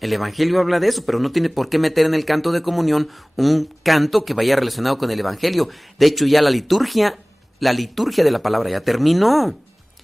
El Evangelio habla de eso, pero no tiene por qué meter en el canto de comunión un canto que vaya relacionado con el Evangelio. De hecho, ya la liturgia, la liturgia de la palabra ya terminó.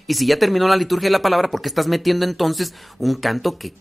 Y si ya terminó la liturgia de la palabra, ¿por qué estás metiendo entonces un canto que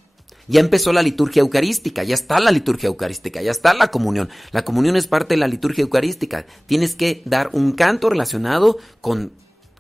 ya empezó la liturgia eucarística? Ya está la liturgia eucarística, ya está la comunión. La comunión es parte de la liturgia eucarística. Tienes que dar un canto relacionado con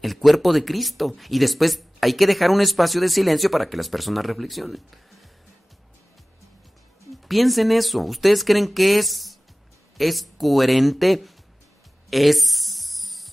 el cuerpo de Cristo. Y después hay que dejar un espacio de silencio para que las personas reflexionen. Piensen eso. ¿Ustedes creen que es, es coherente? ¿Es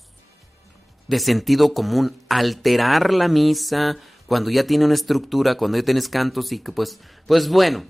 de sentido común alterar la misa cuando ya tiene una estructura, cuando ya tienes cantos y que pues, pues bueno,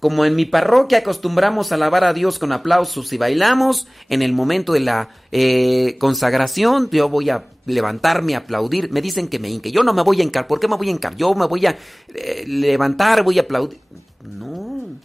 como en mi parroquia acostumbramos a alabar a Dios con aplausos y bailamos, en el momento de la eh, consagración yo voy a levantarme a aplaudir. Me dicen que me hinque. Yo no me voy a hincar. ¿Por qué me voy a hincar? Yo me voy a eh, levantar, voy a aplaudir. No.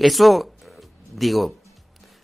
Eso, digo,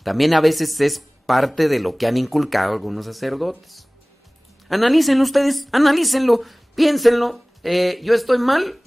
también a veces es parte de lo que han inculcado algunos sacerdotes. Analícenlo ustedes, analícenlo, piénsenlo. Eh, ¿Yo estoy mal?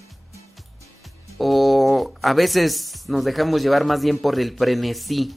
O a veces nos dejamos llevar más bien por el frenesí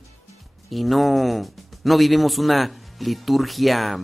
y no, no vivimos una liturgia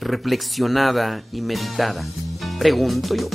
reflexionada y meditada. Pregunto yo.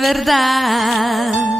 Verdad.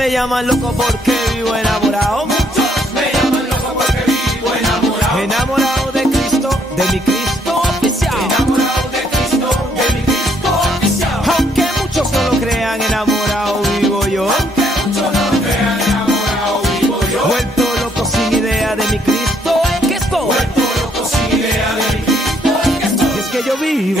Llaman loco porque vivo enamorado. Muchos me llaman loco porque vivo enamorado. Enamorado de Cristo, de mi Cristo oficial. Enamorado de Cristo, de mi Cristo oficial. Aunque muchos no lo crean, enamorado vivo yo. Aunque muchos no lo crean, enamorado vivo yo. Vuelto loco sin idea de mi Cristo en que estoy. Vuelto loco sin idea de mi Cristo en que estoy. Es que yo vivo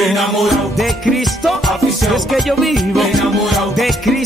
enamorado de Cristo. Y es que yo vivo enamorado de Cristo.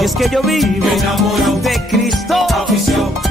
Y es que yo vivo enamorado de Cristo.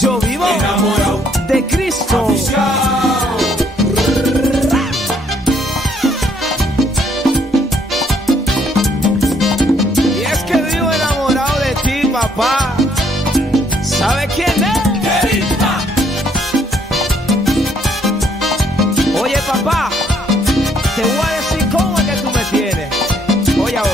Yo vivo enamorado de Cristo.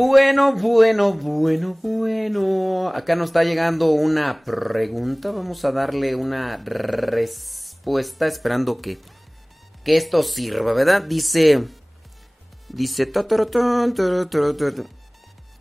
bueno, bueno, bueno, bueno. Acá nos está llegando una pregunta. Vamos a darle una respuesta esperando que, que esto sirva, ¿verdad? Dice... Dice...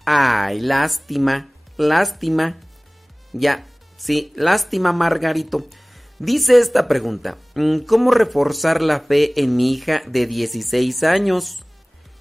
Ay, lástima, lástima. Ya, sí, lástima, Margarito. Dice esta pregunta, mm, ¿cómo reforzar la fe en mi hija de 16 años?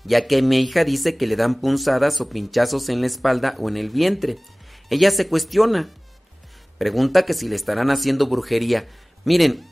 Ya que mi hija dice que le dan punzadas o pinchazos en la espalda o en el vientre. Ella se cuestiona. Pregunta que si le estarán haciendo brujería. Miren,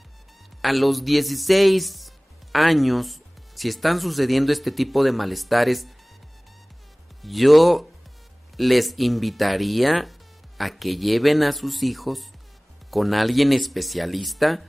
a los 16 años, si están sucediendo este tipo de malestares, yo les invitaría a que lleven a sus hijos con alguien especialista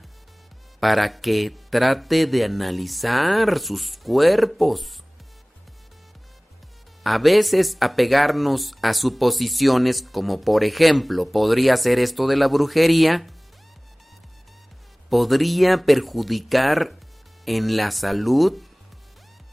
para que trate de analizar sus cuerpos. A veces apegarnos a suposiciones como por ejemplo podría ser esto de la brujería, podría perjudicar en la salud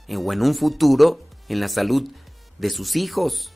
o en un futuro en la salud de sus hijos.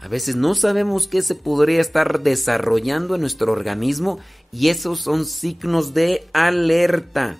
A veces no sabemos qué se podría estar desarrollando en nuestro organismo y esos son signos de alerta.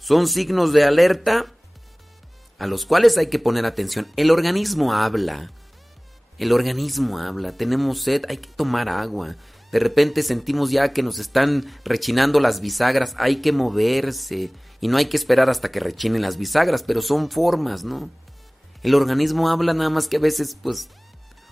Son signos de alerta a los cuales hay que poner atención. El organismo habla. El organismo habla. Tenemos sed, hay que tomar agua. De repente sentimos ya que nos están rechinando las bisagras, hay que moverse. Y no hay que esperar hasta que rechinen las bisagras, pero son formas, ¿no? El organismo habla nada más que a veces, pues,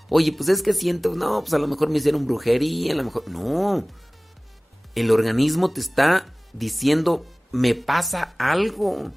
oye, pues es que siento, no, pues a lo mejor me hicieron brujería, a lo mejor... No. El organismo te está diciendo, me pasa algo.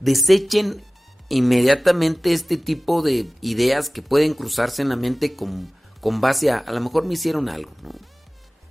Desechen inmediatamente este tipo de ideas que pueden cruzarse en la mente con, con base a, a lo mejor me hicieron algo, ¿no?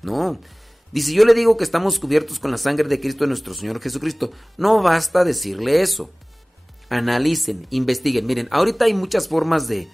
No. Dice, yo le digo que estamos cubiertos con la sangre de Cristo de nuestro Señor Jesucristo. No basta decirle eso. Analicen, investiguen. Miren, ahorita hay muchas formas de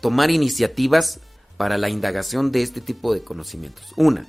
tomar iniciativas para la indagación de este tipo de conocimientos. Una,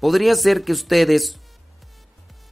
podría ser que ustedes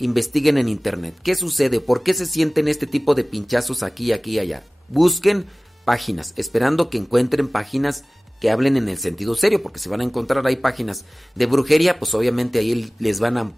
investiguen en internet. ¿Qué sucede? ¿Por qué se sienten este tipo de pinchazos aquí, aquí y allá? Busquen páginas, esperando que encuentren páginas que hablen en el sentido serio, porque si van a encontrar ahí páginas de brujería, pues obviamente ahí les van a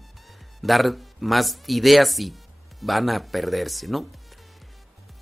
dar más ideas y van a perderse, ¿no?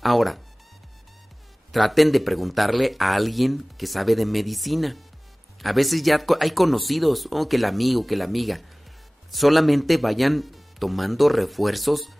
Ahora, traten de preguntarle a alguien que sabe de medicina. A veces ya hay conocidos, o que el amigo, que la amiga. Solamente vayan tomando refuerzos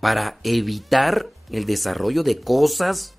para evitar el desarrollo de cosas,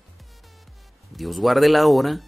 Dios guarde la hora,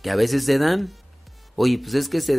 que a veces se dan. Oye, pues es que se,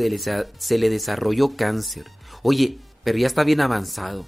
le desarrolló cáncer. Oye, pero ya está bien avanzado.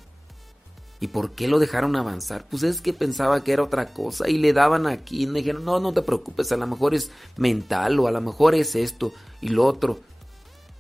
¿Y por qué lo dejaron avanzar? Pues es que pensaba que era otra cosa y le daban aquí y me dijeron, no, no te preocupes, a lo mejor es mental o a lo mejor es esto y lo otro.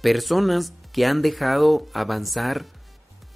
Personas que han dejado avanzar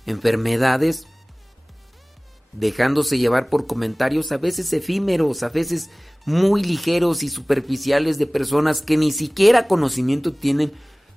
enfermedades dejándose llevar por comentarios a veces efímeros, a veces muy ligeros y superficiales de personas que ni siquiera conocimiento tienen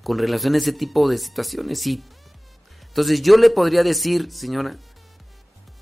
con relación a ese tipo de situaciones. Y entonces yo le podría decir, señora,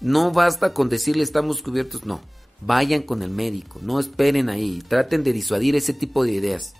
no basta con decirle estamos cubiertos, no. Vayan con el médico, no esperen ahí, traten de disuadir ese tipo de ideas.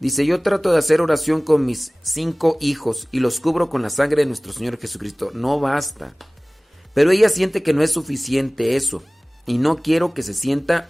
Dice, yo trato de hacer oración con mis cinco hijos y los cubro con la sangre de nuestro Señor Jesucristo. No basta. Pero ella siente que no es suficiente eso y no quiero que se sienta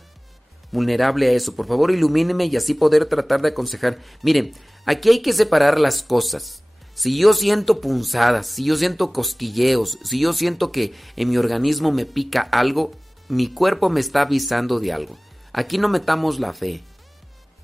vulnerable a eso. Por favor, ilumíneme y así poder tratar de aconsejar. Miren, aquí hay que separar las cosas. Si yo siento punzadas, si yo siento cosquilleos, si yo siento que en mi organismo me pica algo, mi cuerpo me está avisando de algo. Aquí no metamos la fe.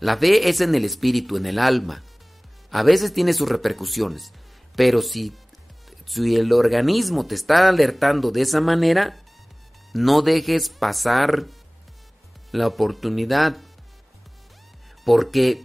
La fe es en el espíritu, en el alma. A veces tiene sus repercusiones, pero si, si el organismo te está alertando de esa manera, no dejes pasar la oportunidad, porque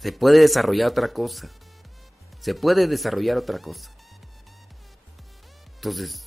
se puede desarrollar otra cosa se puede desarrollar otra cosa. Entonces,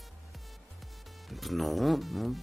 pues no, no.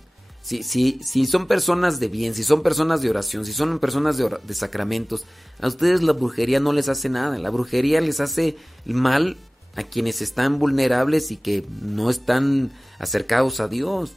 Si, si, si son personas de bien, si son personas de oración, si son personas de, de sacramentos, a ustedes la brujería no les hace nada. La brujería les hace mal a quienes están vulnerables y que no están acercados a Dios.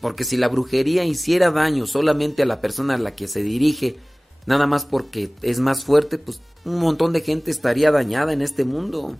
Porque si la brujería hiciera daño solamente a la persona a la que se dirige nada más porque es más fuerte, pues un montón de gente estaría dañada en este mundo.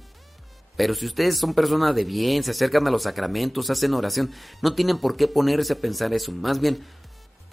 Pero si ustedes son personas de bien, se acercan a los sacramentos, hacen oración, no tienen por qué ponerse a pensar eso. Más bien,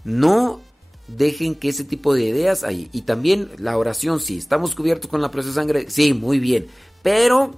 no dejen que ese tipo de ideas ahí. Y también la oración, sí, estamos cubiertos con la preciosa sangre, sí, muy bien. Pero,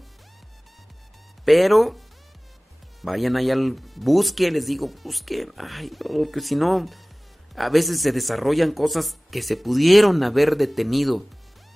pero, vayan allá, al, busquen, les digo, busquen. Ay, porque si no, a veces se desarrollan cosas que se pudieron haber detenido.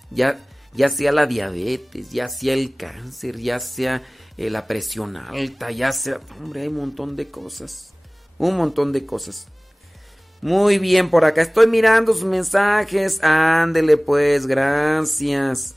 Ya, ya sea la diabetes, ya sea el cáncer, ya sea eh, la presión alta, ya sea... Hombre, hay un montón de cosas. Un montón de cosas. Muy bien, por acá estoy mirando sus mensajes. Ándele pues, gracias.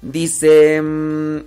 Dice... mm,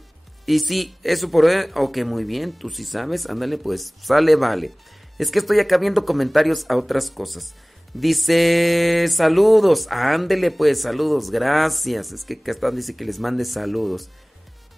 y sí, eso por... Ok, muy bien, tú sí sabes. Ándale pues, sale, vale. Es que estoy acá viendo comentarios a otras cosas. Dice, saludos, ándele pues, saludos, gracias. Es que acá están, dice que les mande saludos.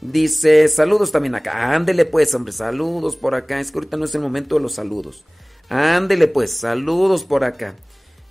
Dice, saludos también acá, ándele pues, hombre, saludos por acá. Es que ahorita no es el momento de los saludos. Ándele pues, saludos por acá.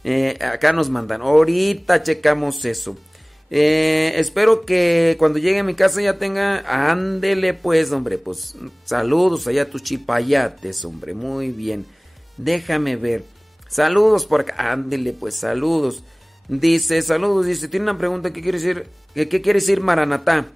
Eh, acá nos mandan, ahorita checamos eso. Eh, espero que cuando llegue a mi casa ya tenga, ándele pues, hombre, pues saludos allá a tus chipayates, hombre, muy bien. Déjame ver. Saludos por acá. Ándele, pues saludos. Dice, saludos, dice, tiene una pregunta, ¿qué quiere decir? ¿Qué, quiere decir Maranatá?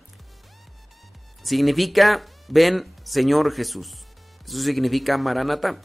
Significa, ven, Señor Jesús. Eso significa Maranatá.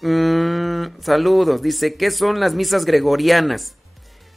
Mm, saludos, dice, ¿qué son las misas gregorianas?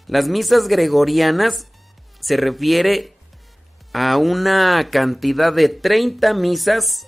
Las misas gregorianas se refiere a una cantidad de 30 misas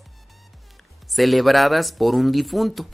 celebradas por un difunto.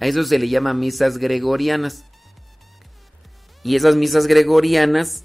A eso se le llama misas gregorianas. Y esas misas gregorianas,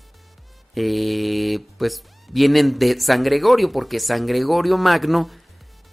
eh, pues vienen de San Gregorio, porque San Gregorio Magno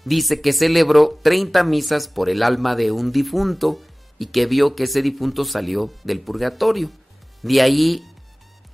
dice que celebró 30 misas por el alma de un difunto y que vio que ese difunto salió del purgatorio. De ahí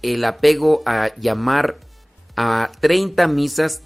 el apego a llamar a 30 misas,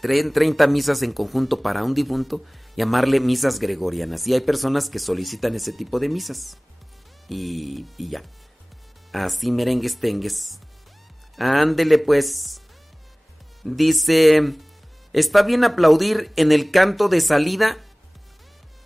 30 misas en conjunto para un difunto, llamarle misas gregorianas. Y hay personas que solicitan ese tipo de misas. Y, ya. Así merengues tengues. Ándele pues. Dice, ¿está bien aplaudir en el canto de salida?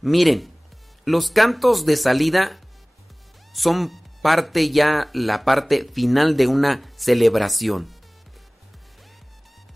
Miren, los cantos de salida son parte ya, la parte final de una celebración.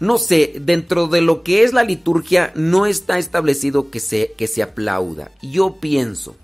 No sé, dentro de lo que es la liturgia no está establecido que se, que se aplauda. Yo pienso,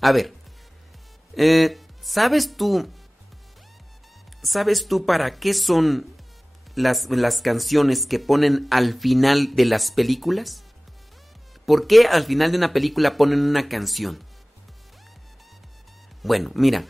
a ver, eh, ¿sabes tú, sabes tú para qué son las, las canciones que ponen al final de las películas? ¿Por qué al final de una película ponen una canción? Bueno, mira,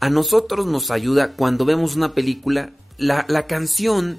a nosotros nos ayuda cuando vemos una película, la, la canción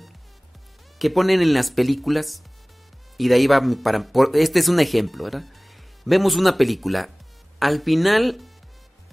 que ponen en las películas, y de ahí va para... por- este es un ejemplo, ¿verdad? Vemos una película, al final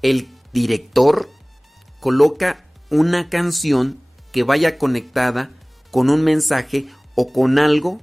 el director coloca una canción que vaya conectada con un mensaje o con algo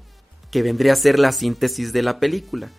que vendría a ser la síntesis de la película.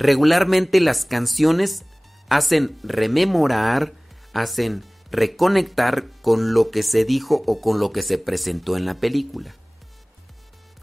Regularmente las canciones hacen rememorar, hacen reconectar con lo que se dijo o con lo que se presentó en la película.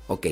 Ok,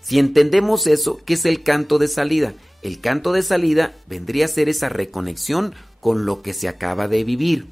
si entendemos eso, ¿qué es el canto de salida? El canto de salida vendría a ser esa reconexión con lo que se acaba de vivir.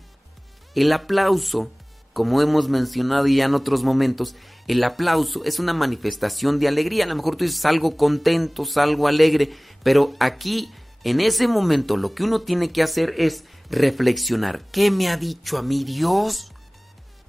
El aplauso, como hemos mencionado ya en otros momentos, el aplauso es una manifestación de alegría. A lo mejor tú dices algo contento, algo alegre, pero aquí, en ese momento, lo que uno tiene que hacer es reflexionar. ¿Qué me ha dicho a mí Dios?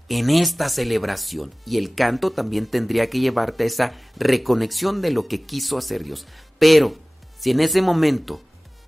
En esta celebración. Y el canto también tendría que llevarte a esa reconexión de lo que quiso hacer Dios. Pero si en ese momento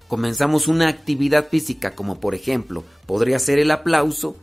comenzamos una actividad física, como por ejemplo podría ser el aplauso,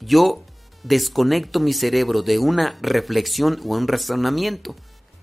yo desconecto mi cerebro de una reflexión o un razonamiento.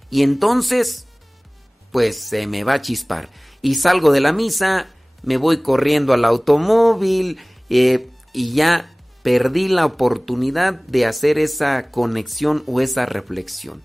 Y entonces, pues se me va a chispar. Y salgo de la misa, me voy corriendo al automóvil eh, y ya perdí la oportunidad de hacer esa conexión o esa reflexión.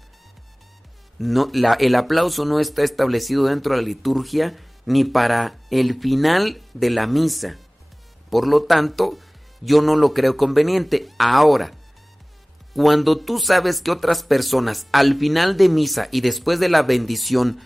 No, el aplauso no está establecido dentro de la liturgia ni para el final de la misa. Por lo tanto, yo no lo creo conveniente. Ahora, Cuando tú sabes que otras personas al final de misa y después de la bendición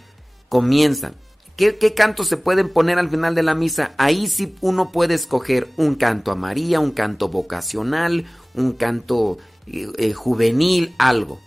comienzan. ¿Qué, cantos se pueden poner al final de la misa? Ahí sí uno puede escoger un canto a María, un canto vocacional, un canto eh, eh, juvenil, algo.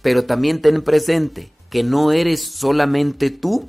Pero también ten presente que no eres solamente tú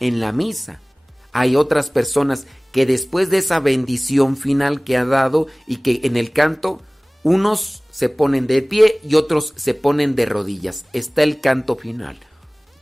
en la misa. Hay otras personas que después de esa bendición final que ha dado y que en el canto unos se ponen de pie y otros se ponen de rodillas. Está el canto final.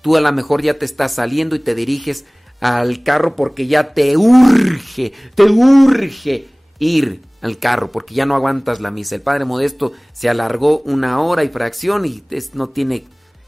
Tú a lo mejor ya te estás saliendo y te diriges al carro porque ya te urge, te urge ir al carro porque ya no aguantas la misa. El Padre Modesto se alargó una hora y fracción y es- no tiene,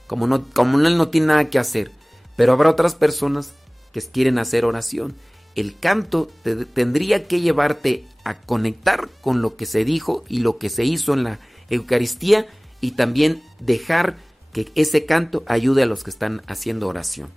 como, no, como él no tiene nada que hacer. Pero habrá otras personas que quieren hacer oración. El canto te- tendría que llevarte a conectar con lo que se dijo y lo que se hizo en la Eucaristía y también dejar que ese canto ayude a los que están haciendo oración.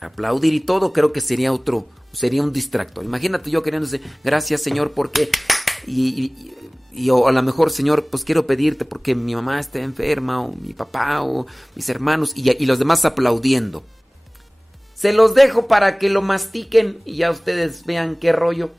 Aplaudir y todo creo que sería otro, sería un distractor. Imagínate yo queriéndose, gracias Señor porque... Y, y- y- o a lo mejor Señor, pues quiero pedirte porque mi mamá está enferma o mi papá o mis hermanos y, y los demás aplaudiendo. Se los dejo para que lo mastiquen y ya ustedes vean qué rollo.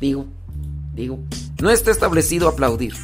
Digo, digo, no está establecido aplaudir.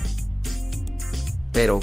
Pero,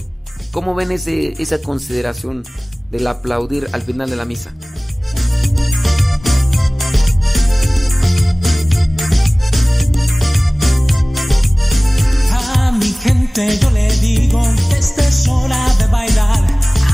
¿cómo ven ese, esa consideración del aplaudir al final de la misa? A mi gente yo le digo que esta es hora de bailar.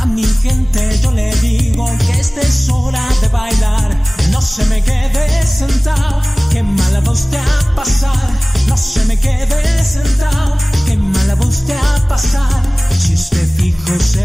A mi gente yo le digo que esta es hora de bailar. No se me quede sentado, que mala voz te ha pasado. No se me quede sentado, que mala voz te ha pasado.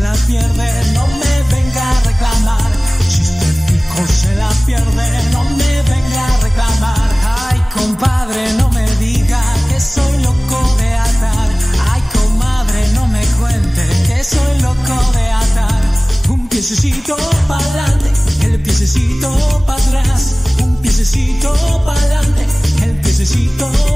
La pierde, no me venga a reclamar. Si usted fijo se la pierde, no me venga a reclamar. Ay, compadre, no me diga que soy loco de atar. Ay, comadre, no me cuente que soy loco de atar. Un piececito para adelante, el piececito para atrás. Un piececito para adelante, el piececito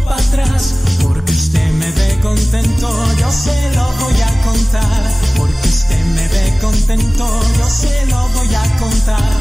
para atrás. Porque usted me ve contento, yo se lo voy a contar. Porque usted me ve contento, yo se lo voy a contar.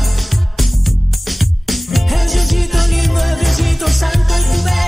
El Diosito lindo, el Diosito santo tú ve.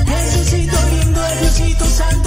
El Diosito lindo, el Diosito santo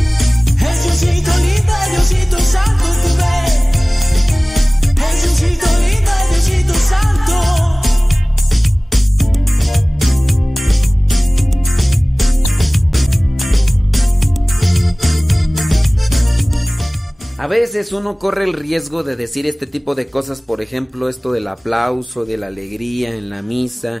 A veces uno corre el riesgo de decir este tipo de cosas, por ejemplo, esto del aplauso, de la alegría en la misa.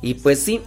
Y pues sí,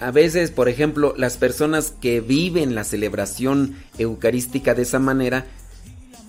a veces, por ejemplo, las personas que viven la celebración eucarística de esa manera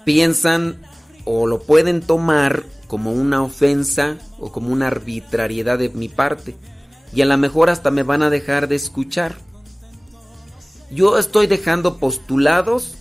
piensan o lo pueden tomar como una ofensa o como una arbitrariedad de mi parte. Y a lo mejor hasta me van a dejar de escuchar. Yo estoy dejando postulados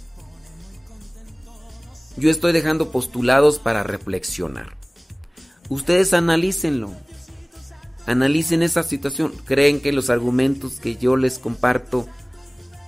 yo estoy dejando postulados para reflexionar. Ustedes analícenlo. Analicen esa situación. ¿Creen que los argumentos que yo les comparto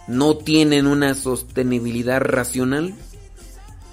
no tienen una sostenibilidad racional?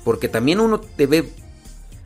Porque también uno debe...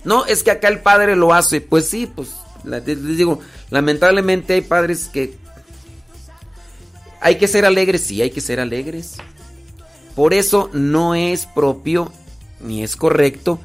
No, es que acá el padre lo hace. Pues sí, pues les digo, lamentablemente hay padres que... Hay que ser alegres, sí, hay que ser alegres. Por eso no es propio ni es correcto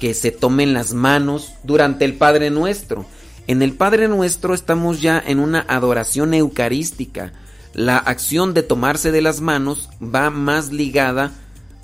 que se tomen las manos durante el Padre Nuestro. En el Padre Nuestro estamos ya en una adoración eucarística. La acción de tomarse de las manos va más ligada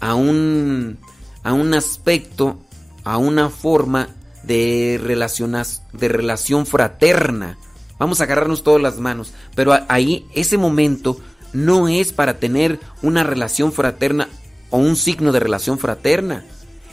a un, a un aspecto, a una forma de, de relación fraterna. Vamos a agarrarnos todas las manos, pero ahí ese momento no es para tener una relación fraterna o un signo de relación fraterna.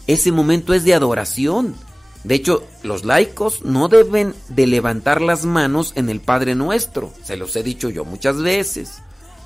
Ese momento es de adoración. De hecho, los laicos no deben de levantar las manos en el Padre Nuestro. Se los he dicho yo muchas veces.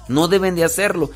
No deben de hacerlo.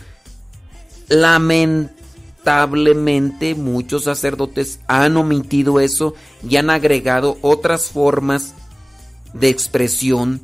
Lamentablemente muchos sacerdotes han omitido eso y han agregado otras formas de expresión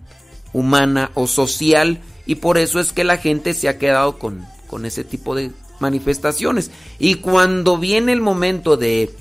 humana o social y por eso es que la gente se ha quedado con, con ese tipo de manifestaciones. Y cuando viene el momento de,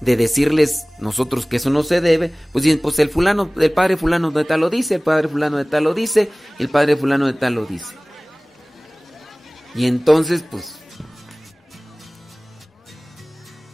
de decirles nosotros que eso no se debe, pues dicen, pues el fulano, el padre fulano de tal lo dice, el padre fulano de tal lo dice, el padre fulano de tal lo dice. Y entonces, pues...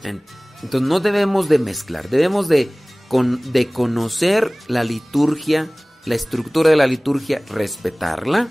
en- entonces no debemos de mezclar, debemos de, con- de conocer la liturgia, la estructura de la liturgia, respetarla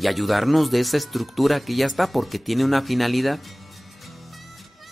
y ayudarnos de esa estructura que ya está porque tiene una finalidad.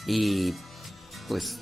Y pues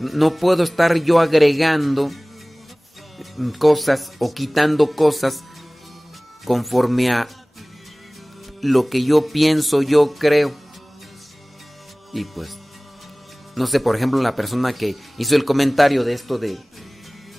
no puedo estar yo agregando cosas o quitando cosas conforme a lo que yo pienso, yo creo. Y pues, no sé, por ejemplo, la persona que hizo el comentario de esto de,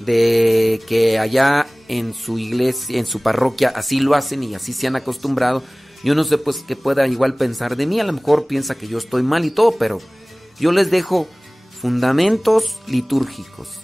de que allá en su iglesia, en su parroquia, así lo hacen y así se han acostumbrado. Yo no sé, pues, que pueda igual pensar de mí. A lo mejor piensa que yo estoy mal y todo, pero yo les dejo fundamentos litúrgicos.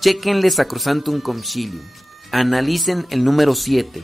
Chequenle Sacrosantum Concilium. Analicen el número 7.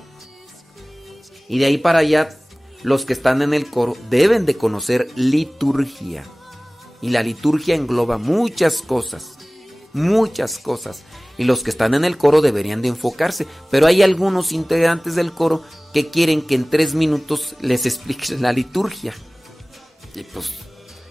Y de ahí para allá, los que están en el coro deben de conocer liturgia. Y la liturgia engloba muchas cosas. Muchas cosas. Y los que están en el coro deberían de enfocarse. Pero hay algunos integrantes del coro que quieren que en tres minutos les expliques la liturgia. Y pues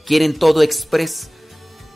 quieren todo express.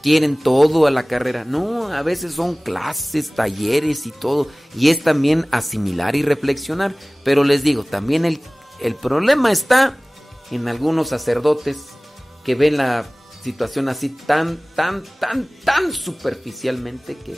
Quieren todo a la carrera. No, a veces son clases, talleres y todo. Y es también asimilar y reflexionar. Pero les digo, también el, el problema está en algunos sacerdotes que ven la situación así tan, tan, tan, tan superficialmente que,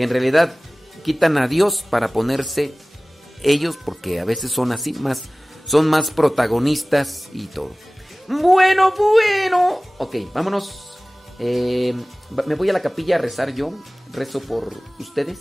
que en realidad quitan a Dios para ponerse ellos, porque a veces son así, más, son más protagonistas y todo. Bueno, bueno. Ok, vámonos. Eh, me voy a la capilla a rezar yo. Rezo por ustedes.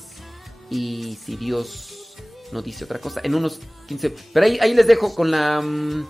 Y si Dios no dice otra cosa, en unos 15. Pero ahí, ahí les dejo con la. mm,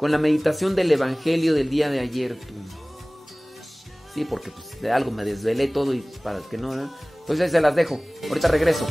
Con la meditación del Evangelio del día de ayer. Sí, porque pues, de algo me desvelé todo y para que. ¿no? Entonces ahí se las dejo. Ahorita regreso.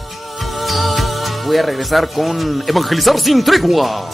Voy a regresar con Evangelizar sin tregua.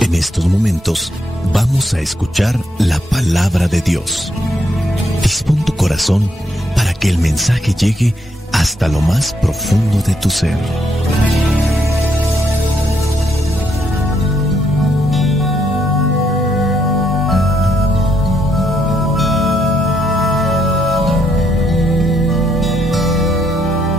En estos momentos vamos a escuchar la palabra de Dios. Dispón tu corazón para que el mensaje llegue hasta lo más profundo de tu ser.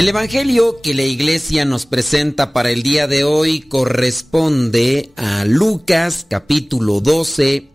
El Evangelio que la iglesia nos presenta para el día de hoy corresponde a Lucas capítulo 12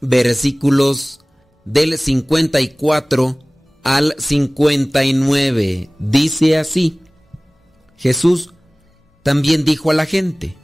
versículos del 54 al 59. Dice así, Jesús también dijo a la gente,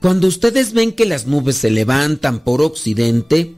cuando ustedes ven que las nubes se levantan por occidente,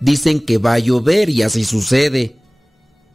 dicen que va a llover y así sucede.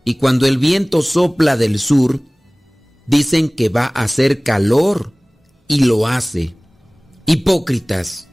Y cuando el viento sopla del sur, dicen que va a hacer calor y lo hace. Hipócritas,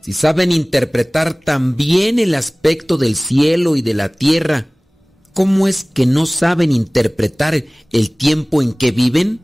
si saben interpretar tan bien el aspecto del cielo y de la tierra, ¿cómo es que no saben interpretar el tiempo en que viven?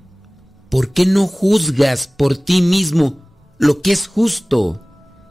¿Por qué no juzgas por ti mismo lo que es justo?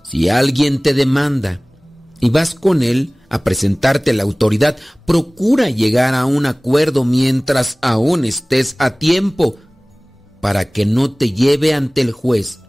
Si alguien te demanda y vas con él a presentarte a la autoridad, procura llegar a un acuerdo mientras aún estés a tiempo, para que no te lleve ante el juez,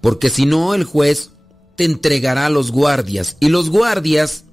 porque si no el juez te entregará a los guardias y los guardias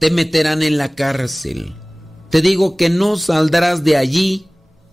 te meterán en la cárcel. Te digo que no saldrás de allí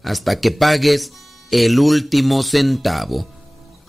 hasta que pagues el último centavo.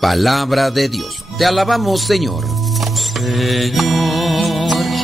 Palabra de Dios. Te alabamos, Señor. Señor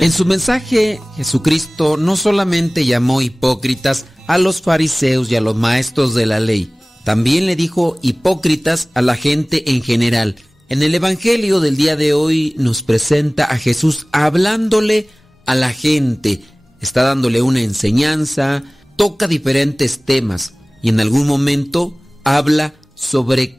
En su mensaje, Jesucristo no solamente llamó hipócritas a los fariseos y a los maestros de la ley, también le dijo hipócritas a la gente en general. En el Evangelio del día de hoy nos presenta a Jesús hablándole a la gente, está dándole una enseñanza, toca diferentes temas y en algún momento habla sobre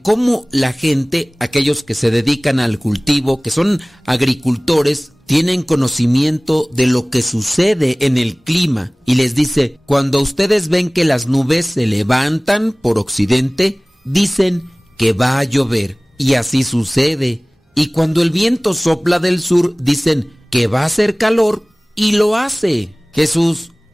cómo la gente, aquellos que se dedican al cultivo, que son agricultores, tienen conocimiento de lo que sucede en el clima y les dice, cuando ustedes ven que las nubes se levantan por occidente, dicen que va a llover y así sucede. Y cuando el viento sopla del sur, dicen que va a hacer calor y lo hace. Jesús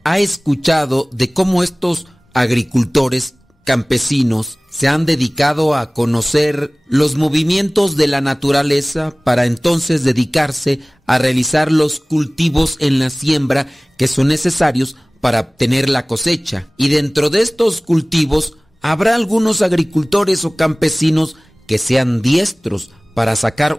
ha escuchado de cómo estos agricultores campesinos se han dedicado a conocer los movimientos de la naturaleza para entonces dedicarse a realizar los cultivos en la siembra que son necesarios para obtener la cosecha. Y dentro de estos cultivos habrá algunos agricultores o campesinos que sean diestros para sacar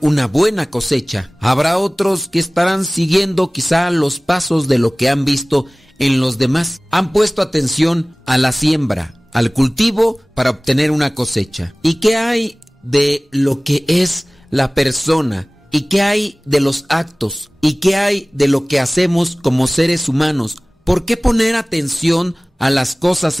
una buena cosecha. Habrá otros que estarán siguiendo quizá los pasos de lo que han visto en los demás. Han puesto atención a la siembra, al cultivo para obtener una cosecha. ¿Y qué hay de lo que es la persona? ¿Y qué hay de los actos? ¿Y qué hay de lo que hacemos como seres humanos? ¿Por qué poner atención a las cosas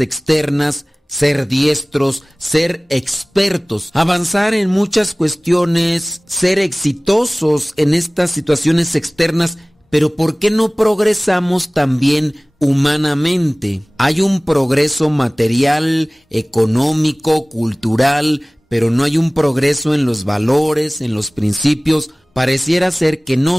externas, ser diestros, ser expertos, avanzar en muchas cuestiones, ser exitosos en estas situaciones externas? Pero ¿por qué no progresamos también humanamente? Hay un progreso material, económico, cultural, pero no hay un progreso en los valores, en los principios. Pareciera ser que no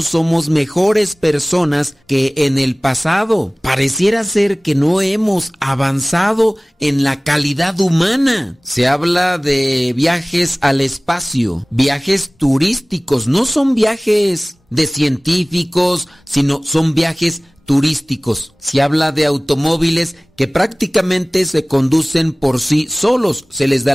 somos mejores personas que en el pasado. Pareciera ser que no hemos avanzado en la calidad humana. Se habla de viajes al espacio, viajes turísticos, no son viajes de científicos, sino son viajes turísticos. Se habla de automóviles que prácticamente se conducen por sí solos. Se les da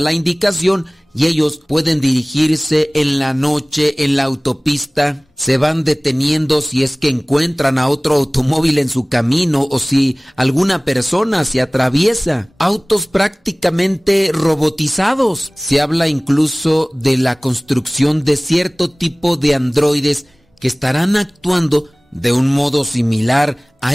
la indicación y ellos pueden dirigirse en la noche en la autopista. Se van deteniendo si es que encuentran a otro automóvil en su camino o si alguna persona se atraviesa. Autos prácticamente robotizados. Se habla incluso de la construcción de cierto tipo de androides que estarán actuando de un modo similar a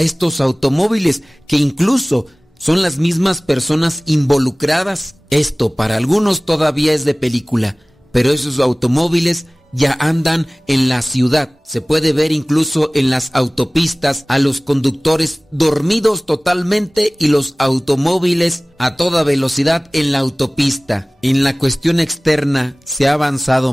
estos automóviles que incluso son las mismas personas involucradas. Esto para algunos todavía es de película, pero esos automóviles ya andan en la ciudad. Se puede ver incluso en las autopistas a los conductores dormidos totalmente y los automóviles a toda velocidad en la autopista. En la cuestión externa se ha avanzado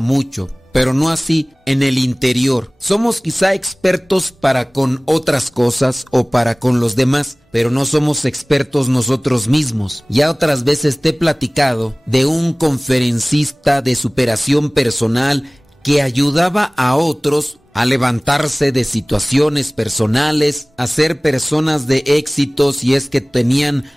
mucho, pero no así en el interior. Somos quizá expertos para con otras cosas o para con los demás, pero no somos expertos nosotros mismos. Ya otras veces te he platicado de un conferencista de superación personal que ayudaba a otros a levantarse de situaciones personales, a ser personas de éxito si es que tenían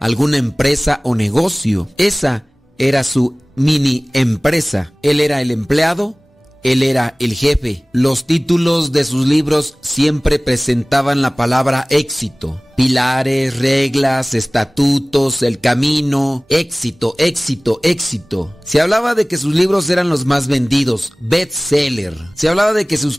alguna empresa o negocio. Esa era su mini empresa. Él era el empleado él era el jefe. Los títulos de sus libros siempre presentaban la palabra éxito. Pilares, reglas, estatutos, el camino, éxito, éxito, éxito. Se hablaba de que sus libros eran los más vendidos, bestseller. Se hablaba de que sus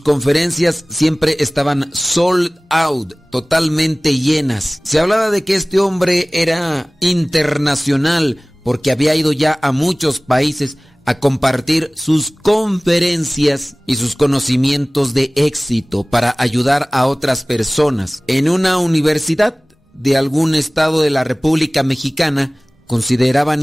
conferencias siempre estaban sold out, totalmente llenas. Se hablaba de que este hombre era internacional porque había ido ya a muchos países a compartir sus conferencias y sus conocimientos de éxito para ayudar a otras personas. En una universidad de algún estado de la República Mexicana consideraban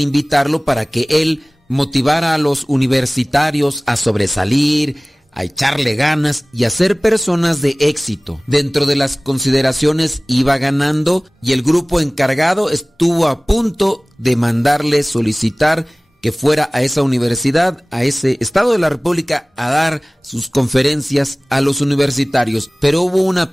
invitarlo para que él motivara a los universitarios a sobresalir, a echarle ganas y a ser personas de éxito. Dentro de las consideraciones iba ganando y el grupo encargado estuvo a punto de mandarle solicitar que fuera a esa universidad, a ese estado de la República, a dar sus conferencias a los universitarios. Pero hubo una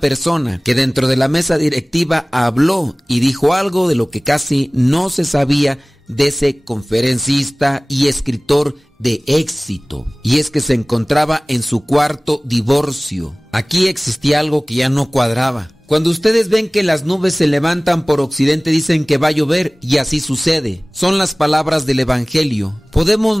persona que dentro de la mesa directiva habló y dijo algo de lo que casi no se sabía de ese conferencista y escritor de éxito. Y es que se encontraba en su cuarto divorcio. Aquí existía algo que ya no cuadraba. Cuando ustedes ven que las nubes se levantan por occidente dicen que va a llover y así sucede. Son las palabras del Evangelio. Podemos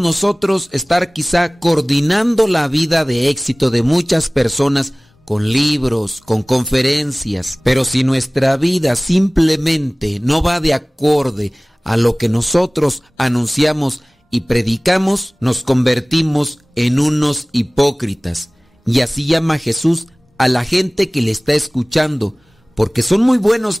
nosotros estar quizá coordinando la vida de éxito de muchas personas con libros, con conferencias, pero si nuestra vida simplemente no va de acorde a lo que nosotros anunciamos y predicamos, nos convertimos en unos hipócritas. Y así llama Jesús a la gente que le está escuchando, porque son muy buenos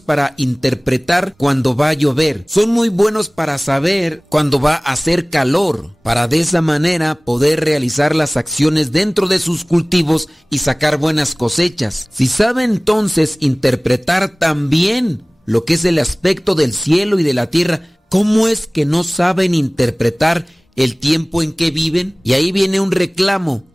para interpretar cuando va a llover, son muy buenos para saber cuando va a hacer calor, para de esa manera poder realizar las acciones dentro de sus cultivos y sacar buenas cosechas. Si sabe entonces interpretar también lo que es el aspecto del cielo y de la tierra, ¿cómo es que no saben interpretar el tiempo en que viven? Y ahí viene un reclamo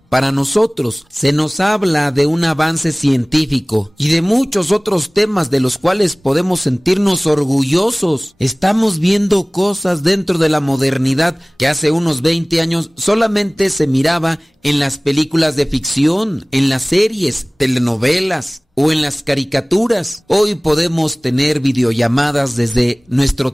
para nosotros se nos habla de un avance científico y de muchos otros temas de los cuales podemos sentirnos orgullosos. Estamos viendo cosas dentro de la modernidad que hace unos 20 años solamente se miraba en las películas de ficción, en las series, telenovelas o en las caricaturas. Hoy podemos tener videollamadas desde nuestro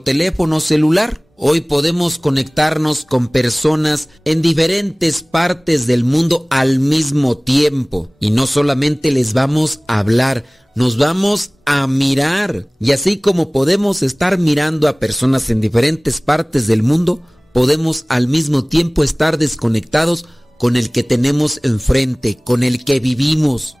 teléfono celular. Hoy podemos conectarnos con personas en diferentes partes del mundo al mismo tiempo. Y no solamente les vamos a hablar, nos vamos a mirar. Y así como podemos estar mirando a personas en diferentes partes del mundo, podemos al mismo tiempo estar desconectados con el que tenemos enfrente, con el que vivimos.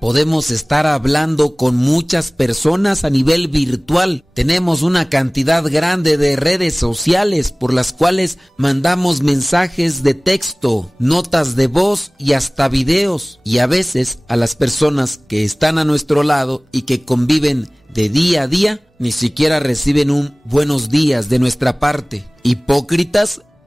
Podemos estar hablando con muchas personas a nivel virtual. Tenemos una cantidad grande de redes sociales por las cuales mandamos mensajes de texto, notas de voz y hasta videos. Y a veces a las personas que están a nuestro lado y que conviven de día a día, ni siquiera reciben un buenos días de nuestra parte. ¿Hipócritas?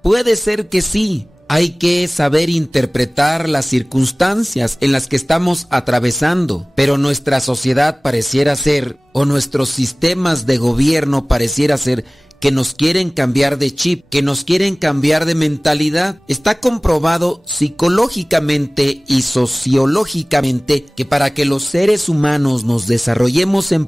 Puede ser que sí, hay que saber interpretar las circunstancias en las que estamos atravesando, pero nuestra sociedad pareciera ser, o nuestros sistemas de gobierno pareciera ser, que nos quieren cambiar de chip, que nos quieren cambiar de mentalidad. Está comprobado psicológicamente y sociológicamente que para que los seres humanos nos desarrollemos en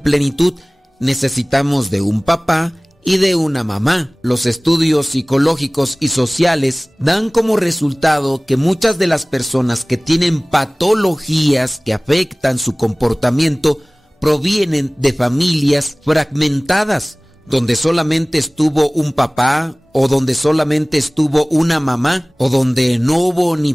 plenitud, necesitamos de un papá, y de una mamá. Los estudios psicológicos y sociales dan como resultado que muchas de las personas que tienen patologías que afectan su comportamiento provienen de familias fragmentadas, donde solamente estuvo un papá o donde solamente estuvo una mamá o donde no hubo ni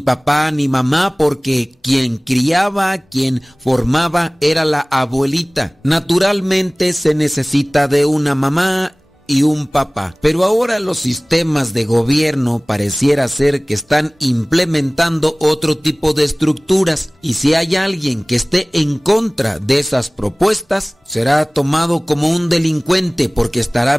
papá ni mamá porque quien criaba, quien formaba era la abuelita. Naturalmente se necesita de una mamá y un papá. Pero ahora los sistemas de gobierno pareciera ser que están implementando otro tipo de estructuras y si hay alguien que esté en contra de esas propuestas, será tomado como un delincuente porque estará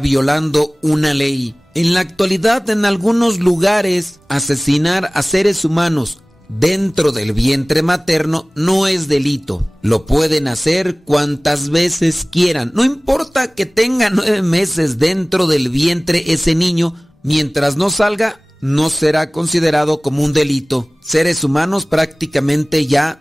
violando una ley. En la actualidad en algunos lugares asesinar a seres humanos dentro del vientre materno no es delito. Lo pueden hacer cuantas veces quieran. No importa que tenga nueve meses dentro del vientre ese niño, mientras no salga, no será considerado como un delito. Seres humanos prácticamente ya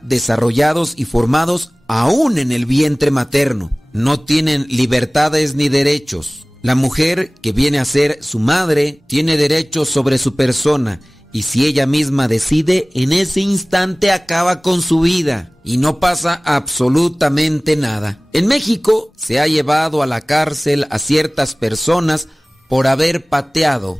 desarrollados y formados aún en el vientre materno. No tienen libertades ni derechos. La mujer que viene a ser su madre tiene derechos sobre su persona y si ella misma decide, en ese instante acaba con su vida y no pasa absolutamente nada. En México se ha llevado a la cárcel a ciertas personas por haber pateado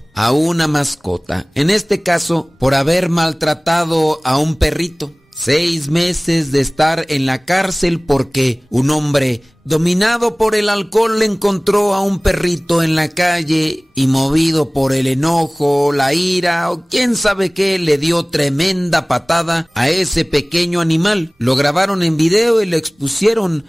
a una mascota. En este caso, por haber maltratado a un perrito. Seis meses de estar en la cárcel porque un hombre dominado por el alcohol, encontró a un perrito en la calle y movido por el enojo, la ira o quién sabe qué, le dio tremenda patada a ese pequeño animal. Lo grabaron en video y lo expusieron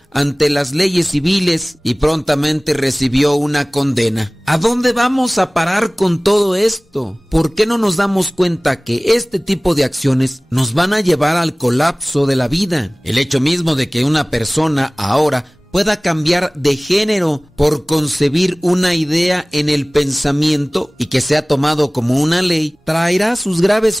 ante las leyes civiles y prontamente recibió una condena. ¿A dónde vamos a parar con todo esto? ¿Por qué no nos damos cuenta que este tipo de acciones nos van a llevar al colapso de la vida? El hecho mismo de que una persona ahora pueda cambiar de género por concebir una idea en el pensamiento y que sea tomado como una ley, traerá sus graves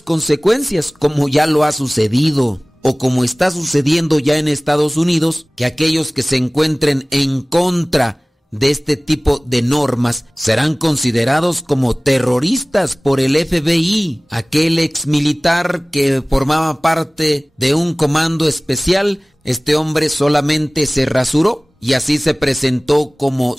consecuencias como ya lo ha sucedido o como está sucediendo ya en Estados Unidos, que aquellos que se encuentren en contra de este tipo de normas serán considerados como terroristas por el FBI. Aquel ex militar que formaba parte de un comando especial, este hombre solamente se rasuró y así se presentó como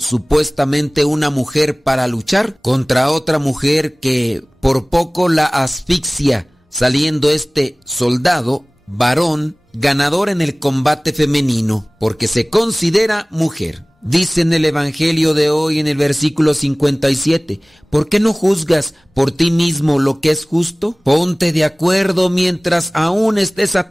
supuestamente una mujer para luchar contra otra mujer que por poco la asfixia, saliendo este soldado varón ganador en el combate femenino, porque se considera mujer. Dice en el Evangelio de hoy en el versículo 57, ¿por qué no juzgas por ti mismo lo que es justo? Ponte de acuerdo mientras aún estés a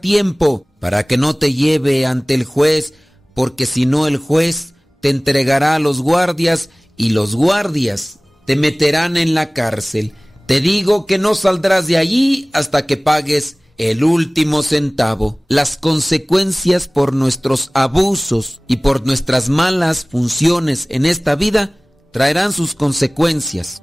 tiempo, para que no te lleve ante el juez, porque si no el juez te entregará a los guardias y los guardias te meterán en la cárcel. Te digo que no saldrás de allí hasta que pagues el último centavo. Las consecuencias por nuestros abusos y por nuestras malas funciones en esta vida traerán sus consecuencias.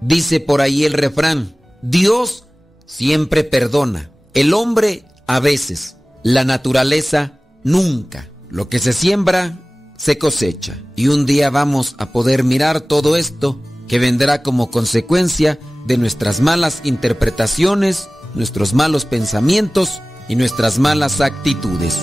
Dice por ahí el refrán, Dios siempre perdona, el hombre a veces, la naturaleza nunca. Lo que se siembra, se cosecha. Y un día vamos a poder mirar todo esto que vendrá como consecuencia de nuestras malas interpretaciones nuestros malos pensamientos y nuestras malas actitudes.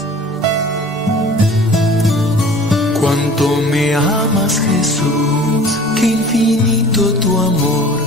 Cuánto me amas Jesús, qué infinito tu amor,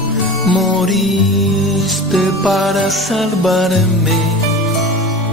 moriste para salvarme.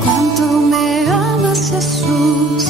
Cuánto me amas Jesús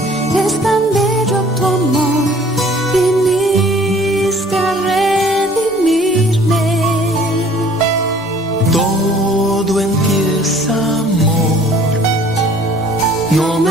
No